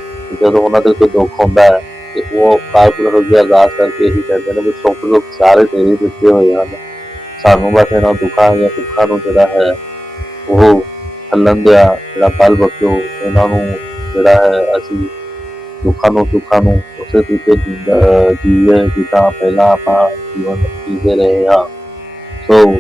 ਜਦੋਂ ਉਹਨਾਂ ਦੇ ਕੋਈ ਦੁੱਖ ਹੁੰਦਾ ਹੈ ਤੇ ਉਹ ਅਕਾਲ ਅੱਗੇ ਅਰਦਾਸ ਕਰਕੇ ਇਹੀ ਕਹਿੰਦੇ ਨੇ ਵੀ ਸੁੱਖ ਦੁੱਖ ਸਾਰੇ ਤੇਰੇ ਦਿੱਤੇ ਹੋਏ ਹਨ। ਸਾਨੂੰ ਬਸ ਇਹਨਾਂ ਦੁੱਖਾਂ ਜਾਂ ਦੁੱਖਾਂ ਨੂੰ ਜਿਹੜਾ ਹੈ ਉਹ ਹੱਲਣ ਦਿਆ, ਜਿਹੜਾ ਬਲ ਬਖਸ਼ੋ, ਇਹਨਾਂ ਨੂੰ ਜਿਹੜਾ ਹੈ ਅਸੀਂ ਦੁੱਖਾਂ ਨੂੰ ਸੁੱਖਾਂ ਨੂੰ ਉਸੇ ਤਰੀਕੇ ਜੀਂਦਾ- ਅਹ, ਜੀਵੇ ਜਿੱਦਾਂ ਪਹਿਲਾਂ ਆਪਾਂ ਜੀਵਨ ਜੀਦੇ ਰਹੇ ਹਾਂ। ਸੋ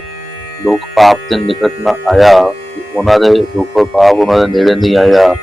ਦੁੱਖ ਪਾਪ ਤੇ ਨਿਕਟ ਨਾ ਆਇਆ, ਉਹਨਾਂ ਦੇ ਦੁੱਖ ਪਾਪ ਉਹਨਾਂ ਦੇ ਨੇੜੇ ਨਹੀਂ ਆਇਆ।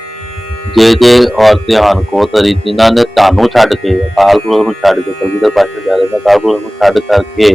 ਜੇ ਜੇ ਔਰ ਹਨ ਕੋ ਜਿਨ੍ਹਾਂ ਨੇ ਤੁਹਾਨੂੰ ਛੱਡ ਕੇ ਅਕਾਲ ਪੁਰਖ ਨੂੰ ਛੱਡ ਕੇ ਕਲਗੀਧਰ ਪਾਸੇ ਜਾ ਰਹੇ ਨੇ ਅਕਾਲ ਪੁਰਖ ਨੂੰ ਛੱਡ ਕਰਕੇ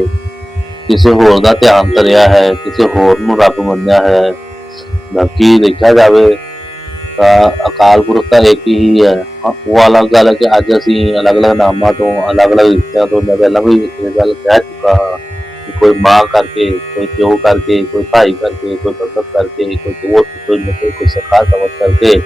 ਕਿਸੇ ਹੋਰ ਦਾ ਧਿਆਨ ਧਰਿਆ ਹੈ, ਕਿਸੇ ਹੋਰ ਨੂੰ ਰੱਬ ਮੰਨਿਆ ਹੈ ਬਾਕੀ ਦੇਖਿਆ ਜਾਵੇ, ਤਾਂ ਅਕਾਲ ਪੁਰਖ ਤਾਂ ਇੱਕ ਹੀ ਹੈ। ਉਹ ਅਲੱਗ ਗੱਲ ਹੈ ਕਿ ਅੱਜ ਅਸੀਂ ਅਲੱਗ-ਅਲੱਗ ਨਾਮਾਂ ਤੋਂ, ਅਲੱਗ-ਅਲੱਗ ਰਿਸ਼ਤਿਆਂ ਤੋਂ ਮੈਂ ਪਹਿਲਾਂ ਵੀ ਇਹ ਗੱਲ ਕਹਿ ਚੁੱਕਾ ਹਾਂ ਕਿ ਕੋਈ ਮਾਂ ਕਰਕੇ, ਕੋਈ ਪਿਓ ਕਰਕੇ, ਕੋਈ ਭਾਈ ਕਰਕੇ, ਕੋਈ ਬੰਦਕ ਕਰਕੇ, ਕੋਈ ਦੋਸਤ, ਕੋਈ ਮਿੱਤਰ, ਕੋਈ ਸਖਾ ਸਮਝ ਕਰਕੇ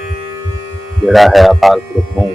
ਜਿਹੜਾ ਹੈ ਅਕਾਲ ਪੁਰਖ ਨੂੰ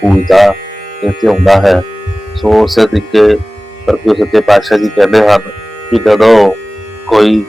ਪੂਜਦਾ ਤੇ ਧਿਆਉਂਦਾ ਹੈ। ਸੋ ਉਸੇ ਤਰੀਕੇ ਪ੍ਰਭੂ ਸੱਚੇ ਪਾਤਸ਼ਾਹ ਜੀ ਕਹਿੰਦੇ ਹਨ ਕਿ ਜਦੋਂ ਕੋਈ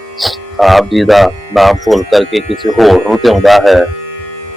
ਆਪ ਜੀ ਦਾ ਨਾਮ ਭੁੱਲ ਕਰਕੇ ਕਿਸੇ ਹੋਰ ਨੂੰ ਧਿਆਉਂਦਾ ਹੈ,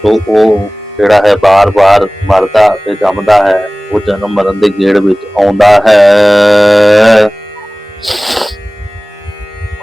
ਤੋ ਉਹ ਜਿਹੜਾ ਹੈ ਬਾਰ-ਬਾਰ ਮਰਦਾ ਤੇ ਜੰਮਦਾ ਹੈ, ਉਹ ਜਨਮ ਮਰਨ ਦੇ ਗੇੜ ਵਿੱਚ ਆਉਂਦਾ ਹੈ।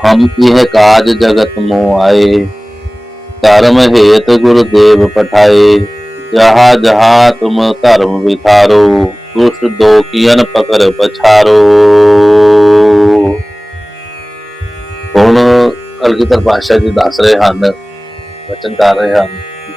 ਹਮ ਇਹ ਕਾਜ ਜਗਤ ਮੋ ਆਏ। ਧਰਮ ਹੇਤ ਗੁਰਦੇਵ ਪਠਾਏ, ਜਹਾ ਜਹਾ ਤੁਮ ਧਰਮ ਵਿਥਾਰੋ ਦੁਸ਼ਟ ਦੋ ਪਕੜ ਪਛਾਰੋ। ਹੁਣ ਕਲਗੀਧਰ ਪਾਤਸ਼ਾਹ ਜੀ ਦੱਸ ਰਹੇ ਹਨ, ਵਚਨ ਕਰ ਰਹੇ ਹਨ,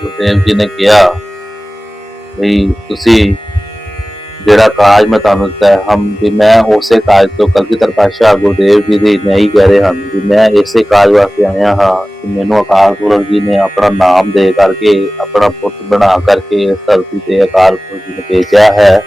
ਗੁਰਦੇਵ ਜੀ ਨੇ ਕਿਹਾ ਵੀ ਤੁਸੀਂ ਜਿਹੜਾ ਕਾਜ ਮੈਂ ਤੁਹਾਨੂੰ ਦਿੱਤਾ ਹੈ, ਹਮ ਵੀ ਮੈਂ ਉਸੇ ਕਾਜ ਤੋਂ ਕਲਗੀਧਰ ਪਾਤਸ਼ਾਹ ਗੁਰਦੇਵ ਜੀ ਦੀ ਨਹੀਂ ਕਹਿ ਰਹੇ ਹਨ ਵੀ ਮੈਂ ਇਸੇ ਕਾਜ ਵਾਸਤੇ ਆਇਆ ਹਾਂ ਕਿ ਮੈਨੂੰ ਅਕਾਲ ਪੁਰਖ ਜੀ ਨੇ ਆਪਣਾ ਨਾਮ ਦੇ ਕਰਕੇ, ਆਪਣਾ ਪੁੱਤ ਬਣਾ ਕਰਕੇ ਇਸ ਧਰਤੀ ਤੇ ਅਕਾਲ ਪੁਰਖ ਜੀ ਨੇ ਭੇਜਿਆ ਹੈ।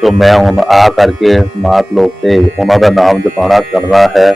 ਤੋਂ ਮੈਂ ਹੁਣ ਆ ਕਰਕੇ ਮਾਤ ਲੋਕ ਤੇ ਉਹਨਾਂ ਦਾ ਨਾਮ ਜਪਾਣਾ ਕਰਨਾ ਹੈ।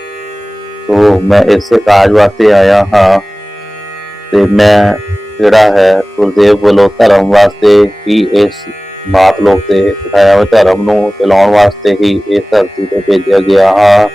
ਤੋਂ ਮੈਂ ਇਸੇ ਕਾਜ ਵਾਸਤੇ ਆਇਆ ਹਾਂ ਤੇ ਮੈਂ ਜਿਹੜਾ ਹੈ ਗੁਰਦੇਵ ਵੱਲੋਂ ਧਰਮ ਵਾਸਤੇ ਹੀ ਇਸ ਮਾਤ ਲੋਕ ਤੇ ਬਿਠਾਇਆ ਹੋਇਆ ਧਰਮ ਨੂੰ ਚਲਾਉਣ ਵਾਸਤੇ ਹੀ ਇਸ ਧਰਤੀ ਤੇ ਭੇਜਿਆ ਗਿਆ ਹਾਂ।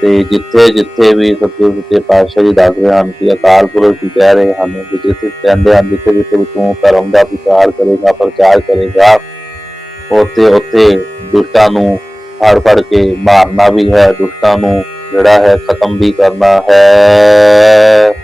ਤੇ ਜਿੱਥੇ ਜਿੱਥੇ ਵੀ ਸਤਿਗੁਰੂ ਸੱਚੇ ਪਾਤਸ਼ਾਹ ਜੀ ਦੱਸਦੇ ਹਨ ਕਿ ਅਕਾਲ ਪੁਰਖ ਜੀ ਕਹਿ ਰਹੇ ਹਨ ਕਿ ਜਿੱਥੇ ਕਹਿੰਦੇ ਹਨ ਜਿੱਥੇ ਜਿੱਥੇ ਵੀ ਤੂੰ ਧਰਮ ਦਾ ਵਿਚਾਰ ਕਰੇਗਾ, ਪ੍ਰਚਾਰ ਕਰੇਗਾ, ਉੱਥੇ ਉੱਥੇ ਦੁਸ਼ਟਾਂ ਨੂੰ ਫੜ ਫੜ ਕੇ ਮਾਰਨਾ ਵੀ ਹੈ, ਦੁਸ਼ਟਾਂ ਨੂੰ ਜਿਹੜਾ ਹੈ ਖਤਮ ਵੀ ਕਰਨਾ ਹੈ।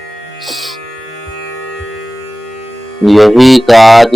यही काज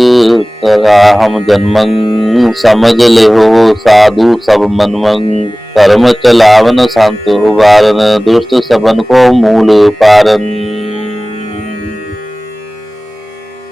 करा हम जन्मं समझ ले हो साधु सब मनमंग धर्म चलावन संत उबारन दुष्ट सबन को मूल पारन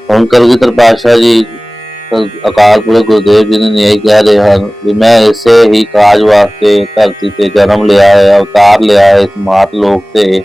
ਹੁਣ ਕਲਗੀਧਰ ਪਾਤਸ਼ਾਹ ਜੀ ਅਕਾਲ ਪੁਰਖ ਗੁਰਦੇਵ ਜੀ ਨੇ ਇਹ ਕਹਿ ਰਹੇ ਹਨ ਵੀ ਮੈਂ ਇਸੇ ਹੀ ਕਾਜ ਵਾਸਤੇ ਧਰਤੀ ਤੇ ਜਨਮ ਲਿਆ ਹੈ ਅਵਤਾਰ ਲਿਆ ਹੈ ਇਸ ਮਾਤ ਲੋਕ ਤੇ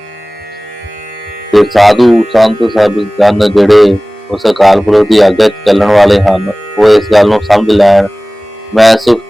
ਤੇ ਸਾਧੂ ਸੰਤ ਸਭ ਜਨ ਜਿਹੜੇ ਉਸ ਅਕਾਲ ਪੁਰਖ ਦੀ ਆਗਿਆ ਚੱਲਣ ਵਾਲੇ ਹਨ। ਉਹ ਇਸ ਗੱਲ ਨੂੰ ਸਮਝ ਲੈਣ। ਮੈਂ ਸਿਰਫ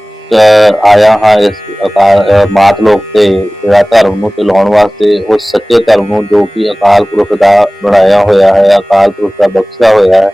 ਆਇਆ ਹਾਂ ਇਸ ਅਕਾਲ ਮਾਤ ਲੋਕ ਤੇ, ਜਿਹੜਾ ਧਰਮ ਨੂੰ ਚਲਾਉਣ ਵਾਸਤੇ, ਉਸ ਸੱਚੇ ਧਰਮ ਨੂੰ ਜੋ ਕਿ ਅਕਾਲ ਪੁਰਖ ਦਾ ਬਣਾਇਆ ਹੋਇਆ ਹੈ, ਅਕਾਲ ਪੁਰਖ ਦਾ ਬਖਸ਼ਿਆ ਹੋਇਆ ਹੈ,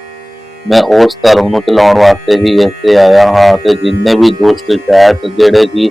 ਮੈਂ ਉਸ ਧਰਮ ਨੂੰ ਚਲਾਉਣ ਵਾਸਤੇ ਹੀ ਇੱਥੇ ਆਇਆ ਹਾਂ ਤੇ ਜਿੰਨੇ ਵੀ ਦੁਸ਼ਟ ਸ਼ੈਤ ਜਿਹੜੇ ਕਿ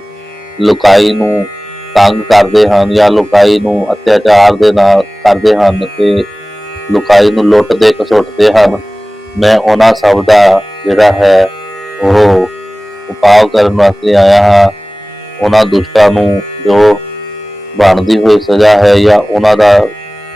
ਲੁਕਾਈ ਨੂੰ ਤੰਗ ਕਰਦੇ ਹਨ ਜਾਂ ਲੁਕਾਈ ਨੂੰ ਅਤਿਆਚਾਰ ਦੇ ਨਾਲ ਕਰਦੇ ਹਨ ਤੇ ਲੁਕਾਈ ਨੂੰ ਲੁੱਟਦੇ ਘਸੁੱਟਦੇ ਹਨ। ਮੈਂ ਉਹਨਾਂ ਸਭ ਦਾ ਜਿਹੜਾ ਹੈ, ਉਹ ਉਪਾਅ ਕਰਨ ਵਾਸਤੇ ਆਇਆ ਹਾਂ। ਉਹਨਾਂ ਦੁਸ਼ਟਾਂ ਨੂੰ ਜੋ ਬਣਦੀ ਹੋਈ ਸਜ਼ਾ ਹੈ ਜਾਂ ਉਹਨਾਂ ਦਾ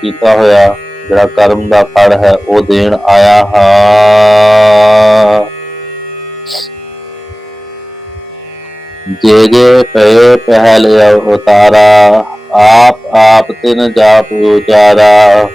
ਕੀਤਾ ਹੋਇਆ ਜਿਹੜਾ ਕਰਮ ਦਾ ਫਲ ਹੈ, ਉਹ ਦੇਣ ਆਇਆ ਹਾਂ। ਜੇ ਜੇ ਪਏ ਪਹਿਲ ਅਵਤਾਰਾ ਆਪ ਆਪ ਤਿਨ ਜਾਪ ਉਚਾਰਾ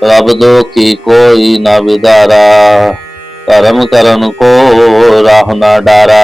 ਪ੍ਰਭ ਦੋ ਕੋਈ ਨਾ ਵਿਦਾਰਾ, ਧਰਮ ਕਰਨ ਕੋ ਰਾਹ ਨਾ ਡਾਰਾ।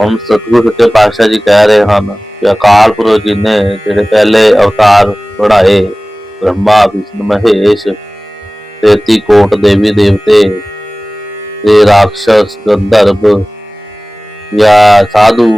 ਹੁਣ ਸਤਿਗੁਰੂ ਸੱਚੇ ਪਾਤਸ਼ਾਹ ਜੀ ਕਹਿ ਰਹੇ ਹਨ ਕਿ ਅਕਾਲ ਪੁਰਖ ਜੀ ਨੇ ਜਿਹੜੇ ਪਹਿਲੇ ਅਵਤਾਰ ਪੜਾਏ ਬ੍ਰਹਮਾ, ਵਿਸ਼ਨੂੰ, ਮਹੇਸ਼ 33 ਕੋਟ ਦੇਵੀ ਦੇਵਤੇ ਤੇ ਰਾਖਸ਼ ਗੰਧਰਵ ਜਾਂ ਸਾਧੂ,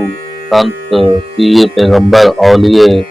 ਸੰਤ ਪੀਰ ਪੈਗੰਬਰ, ਔਲੀਏ,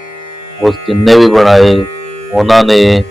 ਉਸ ਜਿੰਨੇ ਵੀ ਬਣਾਏ ਉਹਨਾਂ ਨੇ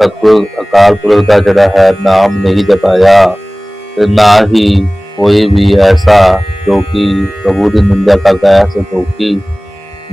ਸਤਿਗੁਰ ਅਕਾਲ ਪੁਰਖ ਦਾ ਜਿਹੜਾ ਹੈ ਨਾਮ ਨਹੀਂ ਜਪਾਇਆ ਤੇ ਨਾ ਹੀ ਕੋਈ ਵੀ ਐਸਾ ਜੋ ਕਿ ਪ੍ਰਭੂ ਦੀ ਨਿੰਦਿਆ ਕਰਦਾ ਹੈ ਸੰਤੋਖੀ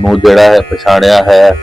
ਨੂੰ ਜਿਹੜਾ ਹੈ ਪਛਾਣਿਆ ਹੈ।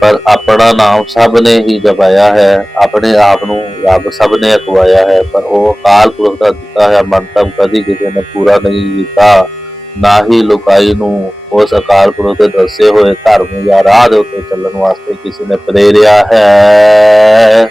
ਪਰ ਆਪਣਾ ਨਾਮ ਸਭ ਨੇ ਹੀ ਜਪਾਇਆ ਹੈ, ਆਪਣੇ ਆਪ ਨੂੰ ਰੱਬ ਸਭ ਨੇ ਅਕਵਾਇਆ ਹੈ, ਪਰ ਉਹ ਅਕਾਲ ਪੁਰਖ ਦਾ ਦਿੱਤਾ ਹੈ ਮੰਤਵ ਕਦੀ ਕਿਸੇ ਨੇ ਪੂਰਾ ਨਹੀਂ ਕੀਤਾ। ਨਾ ਹੀ ਲੁਕਾਈ ਨੂੰ ਉਸ ਅਕਾਲ ਪੁਰਖ ਦੇ ਦੱਸੇ ਹੋਏ ਧਰਮ ਜਾਂ ਰਾਹ ਦੇ ਉੱਤੇ ਚੱਲਣ ਵਾਸਤੇ ਕਿਸੇ ਨੇ ਪ੍ਰੇਰਿਆ ਹੈ।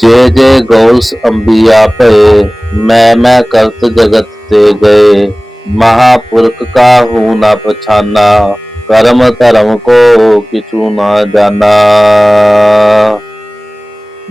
ਜੇ ਜੇ ਗੌਸ ਅੰਬੀਆ ਭਏ, ਮੈਂ ਮੈਂ ਕਰਤ ਜਗਤ ਤੇ ਗਏ। ਮਹਾਪੁਰਖ ਕਾਹੂ ਨਾ ਪਛਾਨਾ, ਕਰਮ ਧਰਮ ਕੋ ਕਿਛੂ ਨਾ ਜਾਣਾ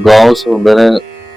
ਗੌਸ ਹੁੰਦੇ ਨੇ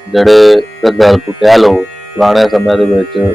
ਜਿਹੜੇ ਗੰਧਰਵ ਕਹਿ ਲੋ ਪੁਰਾਣੇ ਸਮੇਂ ਦੇ ਵਿੱਚ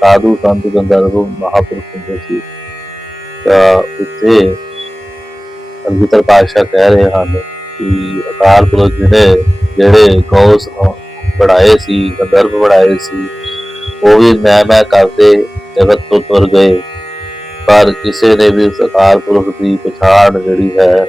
ਸਾਧੂ ਸੰਤ ਗੰਧਰਵ ਮਹਾਪੁਰਖ ਹੁੰਦੇ ਸੀ। ਤਾਂ ਉੱਥੇ ਅੰਗਿਤਰ ਪਾਤਸ਼ਾਹ ਕਹਿ ਰਹੇ ਹਨ ਕਿ ਅਕਾਲ ਪੁਰਖ ਜਿਹੜੇ ਜਿਹੜੇ ਗੌਸ ਬਣਾਏ ਸੀ, ਗੰਧਰਵ ਬਣਾਏ ਸੀ, ਉਹ ਵੀ ਮੈਂ ਮੈਂ ਕਰਦੇ ਜਗਤ ਤੋਂ ਤੁਰ ਗਏ। ਪਰ ਕਿਸੇ ਨੇ ਵੀ ਉਸ ਅਕਾਲ ਪੁਰਖ ਦੀ ਪਛਾਣ ਜਿਹੜੀ ਹੈ,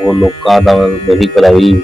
ਉਹ ਲੋਕਾਂ ਨਾਲ ਨਹੀਂ ਕਰਾਈ।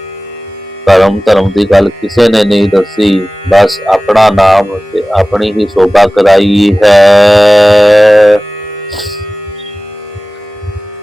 ਧਰਮ ਧਰਮ ਦੀ ਗੱਲ ਕਿਸੇ ਨੇ ਨਹੀਂ ਦੱਸੀ ਬਸ ਆਪਣਾ ਨਾਮ ਤੇ ਆਪਣੀ ਹੀ ਸੋਭਾ ਕਰਾਈ ਹੈ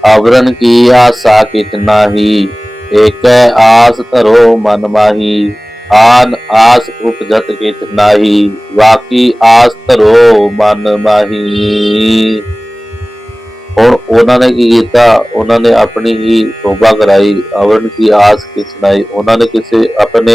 आवरण की आशा कितना ही एक आस धरो मन माही आन आस उपजत कित नाही वाकी आस ਧਰੋ ਮਨ ਮਾਹੀ ਹੁਣ ਉਹਨਾਂ ਨੇ ਕੀ ਕੀਤਾ? ਉਹਨਾਂ ਨੇ ਆਪਣੀ ਹੀ ਸੋਭਾ ਕਰਾਈ, ਅਵਰਨ ਦੀ ਆਸ ਕਿਸ ਨਹੀਂ ਉਹਨਾਂ ਨੇ ਕਿਸੇ ਆਪਣੇ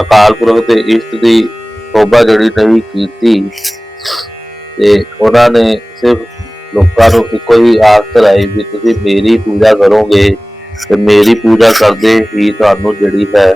ਅਕਾਲ ਪੁਰਖ ਦੇ ਇਸ਼ਟ ਦੀ ਸੋਭਾ ਜਿਹੜੀ ਨਹੀਂ ਕੀਤੀ। ਤੇ ਉਹਨਾਂ ਨੇ ਸਿਰਫ ਲੋਕਾਂ ਨੂੰ ਇੱਕੋ ਹੀ ਆਸ ਧਰਾਈ ਵੀ ਤੁਸੀਂ ਮੇਰੀ ਪੂਜਾ ਕਰੋਗੇ ਤੇ ਮੇਰੀ ਪੂਜਾ ਕਰਦੇ ਹੀ ਤੁਹਾਨੂੰ ਜਿਹੜੀ ਹੈ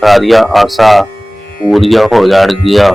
ਸਾਰੀਆਂ ਆਸਾਂ ਪੂਰੀਆਂ ਹੋ ਜਾਣਗੀਆਂ।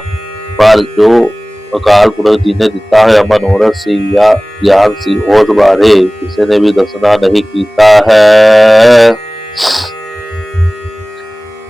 ਪਰ ਜੋ ਅਕਾਲ ਪੁਰਖ ਜੀ ਨੇ ਦਿੱਤਾ ਹੋਇਆ ਮਨੋਰਥ ਸੀ ਜਾਂ ਗਿਆਨ ਸੀ ਉਸ ਬਾਰੇ ਕਿਸੇ ਨੇ ਵੀ ਦੱਸਣਾ ਨਹੀਂ ਕੀਤਾ ਹੈ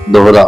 दोहरा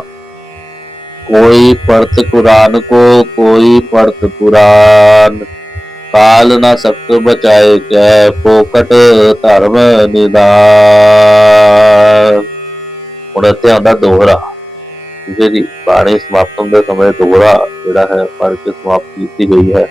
कोई पढ़त कुरान को कोई पढ़त पुराण काल न सक्त बचाए कै पोकट धर्म निदान ਹੁਣ ਇੱਥੇ ਆਉਂਦਾ ਦੋਹਰਾ ਠੀਕ ਹੈ ਜੀ ਬਾਣੀ ਸਮਾਪਤ ਹੁੰਦੇ ਸਮੇਂ ਦੋਹਰਾ ਜਿਹੜਾ ਹੈ ਪੜ੍ਹ ਕੇ ਸਮਾਪਤ ਕੀਤੀ ਗਈ ਹੈ।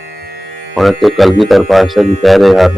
ਹੁਣ ਤੇ ਕਲਗੀਧਰ ਪਾਤਸ਼ਾਹ ਜੀ ਕਹਿ ਰਹੇ ਹਨ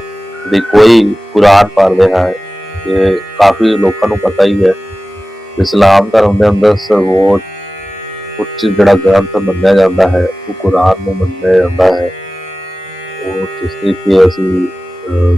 ਵੀ ਕੋਈ ਕੁਰਾਨ ਪੜ੍ਹ ਰਿਹਾ ਹੈ ਤੇ ਕਾਫੀ ਲੋਕਾਂ ਨੂੰ ਪਤਾ ਹੀ ਹੈ। ਇਸਲਾਮ ਧਰਮ ਦੇ ਅੰਦਰ ਸਰਵੋੱਚ ਉੱਚ ਜਿਹੜਾ ਗ੍ਰੰਥ ਮੰਨਿਆ ਜਾਂਦਾ ਹੈ ਉਹ ਕੁਰਾਨ ਨੂੰ ਮੰਨਿਆ ਜਾਂਦਾ ਹੈ। ਉਹ ਜਿਸ ਤਰੀਕੇ ਅਸੀਂ ਅਹ,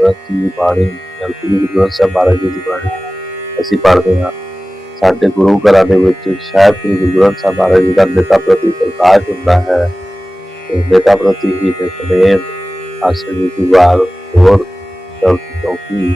ਗ੍ਰੰਥ ਦੀ ਬਾਣੀ ਜਾਂ ਗੁਰੂ ਗ੍ਰੰਥ ਸਾਹਿਬ ਮਹਾਰਾਜ ਜੀ ਦੀ ਬਾਣੀ ਅਸੀਂ ਪੜ੍ਹਦੇ ਹਾਂ। ਸਾਡੇ ਗੁਰੂ ਘਰਾਂ ਦੇ ਵਿੱਚ ਸ਼ਾਇਦ ਸ੍ਰੀ ਗੁਰੂ ਗ੍ਰੰਥ ਸਾਹਿਬ ਮਹਾਰਾਜ ਜੀ ਦਾ ਨੇਤਾ ਪ੍ਰਤੀ ਪ੍ਰਕਾਸ਼ ਹੁੰਦਾ ਹੈ ਤੇ ਨੇਤਾ ਪ੍ਰਤੀ ਹੀ ਨਿਤਨੇਮ ਆਸਣ ਦੀ ਵਾਰ ਹੋਰ ਚੌਕੀ ਚੌਕੀ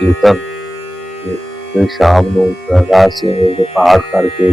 ਕੀਰਤਨ ਤੇ ਸ਼ਾਮ ਨੂੰ ਪ੍ਰਕਾਸ਼ ਸਿੰਘ ਦੇ ਪਾਠ ਕਰਕੇ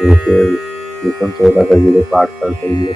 ਤੇ ਫਿਰ ਕੀਰਤਨ ਸੋਦਾ ਕਰੀਏ ਦੇ ਪਾਠ ਕਰਕੇ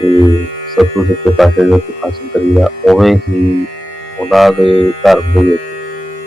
ਤੇ ਸਤਿਗੁਰ ਸੱਚੇ ਦੇ ਜੀ ਦਾ ਪ੍ਰਕਾਸ਼ਨ ਕਰੀਦਾ, ਉਵੇਂ ਹੀ ਉਹਨਾਂ ਦੇ ਧਰਮ ਦੇ ਵਿੱਚ,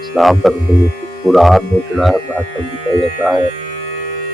ਇਸਲਾਮ ਧਰਮ ਦੇ ਵਿੱਚ ਕੁਰਾਨ ਨੂੰ ਜਿਹੜਾ ਹੈ ਮਹੱਤਵ ਦਿੱਤਾ ਜਾਂਦਾ ਹੈ।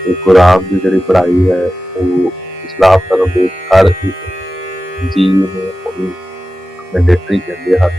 ਤੇ ਕੁਰਾਨ ਦੀ ਜਿਹੜੀ ਪੜ੍ਹਾਈ ਹੈ, ਉਹ ਇਸਲਾਮ ਧਰਮ ਦੇ ਹਰ ਇੱਕ ਜੀਵ ਨੂੰ ਉਹਦੀ ਮੈਂਡੇਟਰੀ ਕਹਿੰਦੇ ਹਨ।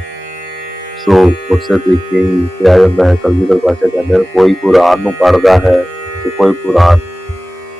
ਸੋ ਉਸੇ ਤਰੀਕੇ ਹੀ ਕਿਹਾ ਜਾਂਦਾ ਹੈ ਕਲਗੀਧਰ ਪਾਤਸ਼ਾਹ ਕਹਿੰਦੇ ਹਨ, ਕੋਈ ਕੁਰਾਨ ਨੂੰ ਪੜ੍ਹਦਾ ਹੈ ਤੇ ਕੋਈ ਕੁਰਾਨ,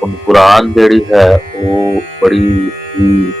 ਹੁਣ ਕੁਰਾਨ ਜਿਹੜੀ ਹੈ, ਉਹ ਬੜੀ ਹੀ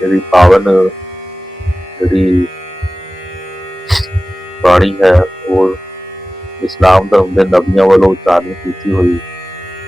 ਜਿਹੜੀ ਪਾਵਨ ਜਿਹੜੀ ਬਾਣੀ ਹੈ, ਉਹ ਇਸਲਾਮ ਧਰਮ ਦੇ ਨਬੀਆਂ ਵੱਲੋਂ ਉਚਾਰਨ ਕੀਤੀ ਹੋਈ।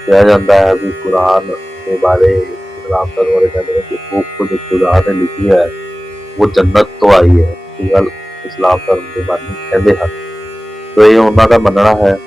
ਕਿਹਾ ਜਾਂਦਾ ਹੈ ਵੀ ਕੁਰਾਨ ਦੇ ਬਾਰੇ ਇਸਲਾਮ ਧਰਮ ਵਾਲੇ ਕਹਿੰਦੇ ਨੇ ਕਿ ਉਹ ਖੁਦ ਕੁਰਾਨ ਨੇ ਲਿਖੀ ਹੈ। ਉਹ ਜੰਨਤ ਤੋਂ ਆਈ ਹੈ। ਇਹ ਗੱਲ ਇਸਲਾਮ ਧਰਮ ਦੇ ਬਾਰੇ ਕਹਿੰਦੇ ਹਨ। ਤੋ ਇਹ ਉਹਨਾਂ ਦਾ ਮੰਨਣਾ ਹੈ।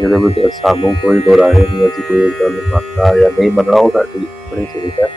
ਇਹਦੇ ਵਿੱਚ ਸਾਨੂੰ ਕੋਈ ਦੁਰਾਏ ਨਹੀਂ ਅਸੀਂ ਕੋਈ ਗੱਲ ਨੂੰ ਮੰਨਣਾ ਜਾਂ ਨਹੀਂ ਮੰਨਣਾ, ਉਹ ਸਾਡੀ ਆਪਣੀ ਸੋਚ ਹੈ।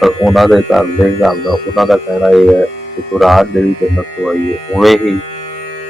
ਪਰ ਉਹਨਾਂ ਦੇ ਧਰਮ ਦੇ ਹਿਸਾਬ ਨਾਲ ਉਹਨਾਂ ਦਾ ਕਹਿਣਾ ਇਹ ਹੈ ਕਿ ਕੁਰਾਨ ਜਿਹੜੀ ਜੰਨਤ ਤੋਂ ਆਈ ਹੈ, ਉਵੇਂ ਹੀ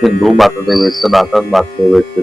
ਹਿੰਦੂ ਮਤ ਦੇ ਵਿੱਚ, ਸਨਾਤਨ ਮਤ ਦੇ ਵਿੱਚ,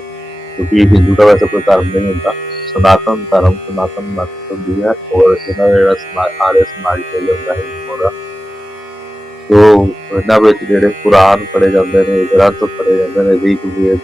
ਕਿਉਂਕਿ ਹਿੰਦੂ ਦਾ ਵੈਸੇ ਕੋਈ ਧਰਮ ਨਹੀਂ ਹੁੰਦਾ। ਸਨਾਤਨ ਧਰਮ, ਸਨਾਤਨ ਮਤ ਹੁੰਦੀ ਹੈ ਔਰ ਇਹਨਾਂ ਦਾ ਜਿਹੜਾ ਸਮਾਜ ਆਰਯ ਸਮਾਜ ਤੇ ਜਾਂਦਾ ਹੈ ਹਿੰਦੂਆਂ ਦਾ ਸੋ ਇਹਨਾਂ ਵਿੱਚ ਜਿਹੜੇ ਕੁਰਾਨ ਪੜ੍ਹੇ ਜਾਂਦੇ ਨੇ, ਗ੍ਰੰਥ ਪੜ੍ਹੇ ਜਾਂਦੇ ਨੇ, ਰੀਤ ਵੇਦ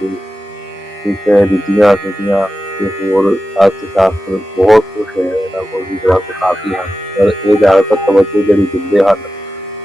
ਠੀਕ ਹੈ ਰੀਤੀਆਂ ਸਤੀਆਂ ਤੇ ਹੋਰ ਅਰਥ ਸ਼ਾਸਤਰ ਬਹੁਤ ਕੁਝ ਹੈ, ਇਹਨਾਂ ਕੋਲ ਵੀ ਗ੍ਰੰਥ ਕਾਫੀ ਹਨ। ਪਰ ਇਹ ਜ਼ਿਆਦਾਤਰ ਤਵੱਜੋ ਜਿਹੜੀ ਦਿੰਦੇ ਹਨ,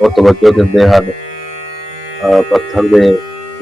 ਉਹ ਤਵੱਜੋ ਦਿੰਦੇ ਹਨ ਪੱਥਰ ਦੇ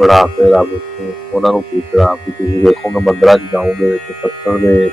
ਬੜਾ ਕੇ ਰੱਬ ਨੂੰ ਉਹਨਾਂ ਨੂੰ ਪੁੱਛਣਾ ਕਿ ਤੁਸੀਂ ਵੇਖੋਗੇ ਮੰਦਰਾਂ 'ਚ ਜਾਓਗੇ ਤੇ ਪੱਥਰ ਦੇ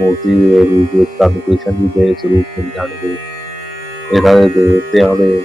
ਮੂਰਤੀ ਦੇ ਰੂਪ ਵਿੱਚ ਤੁਹਾਨੂੰ ਕ੍ਰਿਸ਼ਨ ਜੀ ਦੇ ਸਰੂਪ ਮਿਲ ਜਾਣਗੇ। ਇਹਨਾਂ ਦੇ ਦੇਵਤਿਆਂ ਦੇ,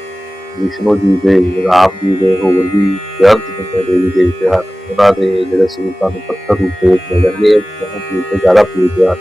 ਵਿਸ਼ਨੂੰ ਜੀ ਦੇ, ਰਾਮ ਜੀ ਦੇ, ਹੋਰ ਵੀ ਗ੍ਰੰਥ ਜਿੰਨੇ ਦੇਵੀ ਦੇਵਤੇ ਹਨ, ਉਹਨਾਂ ਦੇ ਜਿਹੜੇ ਸਰੂਪਾਂ ਨੂੰ ਪੱਥਰ ਰੂਪ ਦੇ ਵਿੱਚ ਮਿਲ ਇਹ ਬਹੁਤ ਪੂਜਦੇ ਜ਼ਿਆਦਾ ਪੂਜਦੇ ਹਨ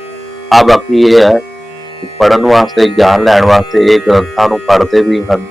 ਆ। ਬਾਕੀ ਇਹ ਹੈ ਕਿ ਪੜਨ ਵਾਸਤੇ, ਗਿਆਨ ਲੈਣ ਵਾਸਤੇ ਇਹ ਗ੍ਰੰਥਾਂ ਨੂੰ ਪੜ੍ਹਦੇ ਵੀ ਹਨ।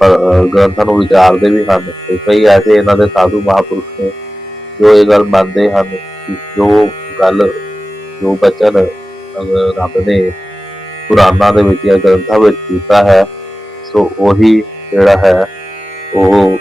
ਗ੍ਰੰਥਾਂ ਨੂੰ ਵਿਚਾਰਦੇ ਵੀ ਹਨ ਤੇ ਕਈ ਐਸੇ ਇਹਨਾਂ ਦੇ ਸਾਧੂ ਮਹਾਪੁਰਖ ਨੇ ਜੋ ਇਹ ਗੱਲ ਮੰਨਦੇ ਹਨ ਕਿ ਜੋ ਗੱਲ ਜੋ ਬਚਨ ਰੱਬ ਨੇ ਪੁਰਾਣਾਂ ਦੇ ਵਿੱਚ ਜਾਂ ਗ੍ਰੰਥਾਂ ਵਿੱਚ ਕੀਤਾ ਹੈ ਸੋ ਉਹੀ ਜਿਹੜਾ ਹੈ ਉਹ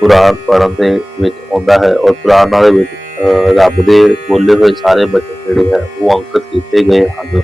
ਕੁਰਾਨ ਪੜ੍ਹਨ ਦੇ ਵਿੱਚ ਆਉਂਦਾ ਹੈ ਔਰ ਪੁਰਾਣਾਂ ਦੇ ਵਿੱਚ ਅਹ, ਰੱਬ ਦੇ ਬੋਲੇ ਹੋਏ ਸਾਰੇ ਬਚਨ ਜਿਹੜੇ ਹੈ ਉਹ ਅੰਕਿਤ ਕੀਤੇ ਗਏ ਹਨ।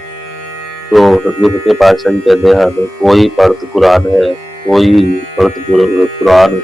ਸੋ ਸਤਿਗੁਰੂ ਸੱਚੇ ਪਾਤਸ਼ਾਹ ਜੀ ਕਹਿੰਦੇ ਹਨ ਕੋਈ ਪੜਤ ਕੁਰਾਨ ਹੈ ਕੋਈ ਪੜਤ ਕੁਰਾਨ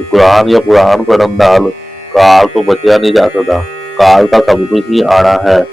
ਕੁਰਾਨ ਜਾਂ ਪੁਰਾਣ ਪੜਨ ਨਾਲ ਕਾਲ ਤੋਂ ਬਚਿਆ ਨਹੀਂ ਜਾ ਸਕਦਾ। ਕਾਲ ਤਾਂ ਸਭ ਨੂੰ ਹੀ ਆਣਾ ਹੈ,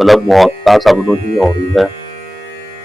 ਮਤਲਬ ਮੌਤ ਤਾਂ ਸਭ ਨੂੰ ਹੀ ਆਉਣੀ ਹੈ।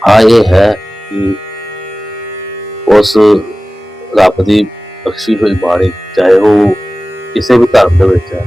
ਆ ਇਹ ਹੈ ਕਿ ਉਸ ਰੱਬ ਦੀ ਬਖਸ਼ੀ ਹੋਈ ਬਾਣੀ, ਚਾਹੇ ਉਹ ਕਿਸੇ ਵੀ ਧਰਮ ਦੇ ਵਿੱਚ ਹੈ,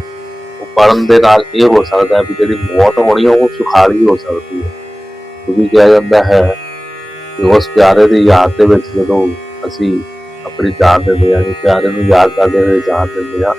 ਉਹ ਪੜਨ ਦੇ ਨਾਲ ਇਹ ਹੋ ਸਕਦਾ ਹੈ ਵੀ ਜਿਹੜੀ ਮੌਤ ਹੋਣੀ ਹੈ, ਉਹ ਸੁਖਾਲੀ ਹੋ ਸਕਦੀ ਹੈ। ਕਿਉਂਕਿ ਕਿਹਾ ਜਾਂਦਾ ਹੈ ਕਿ ਉਸ ਪਿਆਰੇ ਦੀ ਯਾਦ ਦੇ ਵਿੱਚ ਜਦੋਂ ਅਸੀਂ ਆਪਣੀ ਜਾਨ ਦਿੰਦੇ ਹਾਂ ਕਿ ਨੂੰ ਯਾਦ ਕਰਦੇ ਹੋਏ ਜਾਨ ਦਿੰਦੇ ਹਾਂ।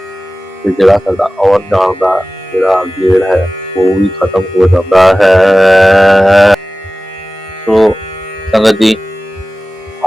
ਤੇ ਜਿਹੜਾ ਸਾਡਾ ਆਉਣ ਜਾਣ ਦਾ ਜਿਹੜਾ ਗੇੜ ਹੈ, ਉਹ ਵੀ ਖਤਮ ਹੋ ਜਾਂਦਾ ਹੈ। ਸੋ ਸੰਗਤ ਜੀ,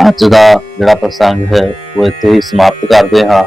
ਅੱਜ ਦਾ ਜਿਹੜਾ ਪ੍ਰਸੰਗ ਹੈ, ਉਹ ਇੱਥੇ ਹੀ ਸਮਾਪਤ ਕਰਦੇ ਹਾਂ।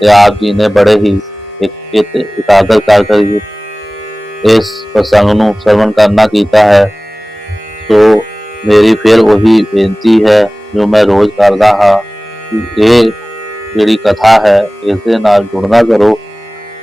ਤੇ ਆਪ ਜੀ ਨੇ ਬੜੇ ਹੀ ਇੱਕ ਇੱਕ ਇਕਾਗਰ ਕਰਕੇ ਇਸ ਪ੍ਰਸੰਗ ਨੂੰ ਸਰਵਣ ਕਰਨਾ ਕੀਤਾ ਹੈ। ਸੋ ਮੇਰੀ ਫਿਰ ਉਹੀ ਬੇਨਤੀ ਹੈ ਜੋ ਮੈਂ ਰੋਜ਼ ਕਰਦਾ ਹਾਂ, ਕਿ ਇਹ ਜਿਹੜੀ ਕਥਾ ਹੈ ਇਸ ਦੇ ਨਾਲ ਜੁੜਨਾ ਕਰੋ।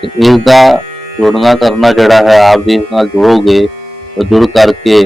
ਤੇ ਇਸ ਦਾ ਜੁੜਨਾ ਕਰਨਾ ਜਿਹੜਾ ਹੈ, ਆਪ ਜੀ ਇਸ ਨਾਲ ਜੁੜੋਗੇ ਤਾਂ ਜੁੜ ਕਰਕੇ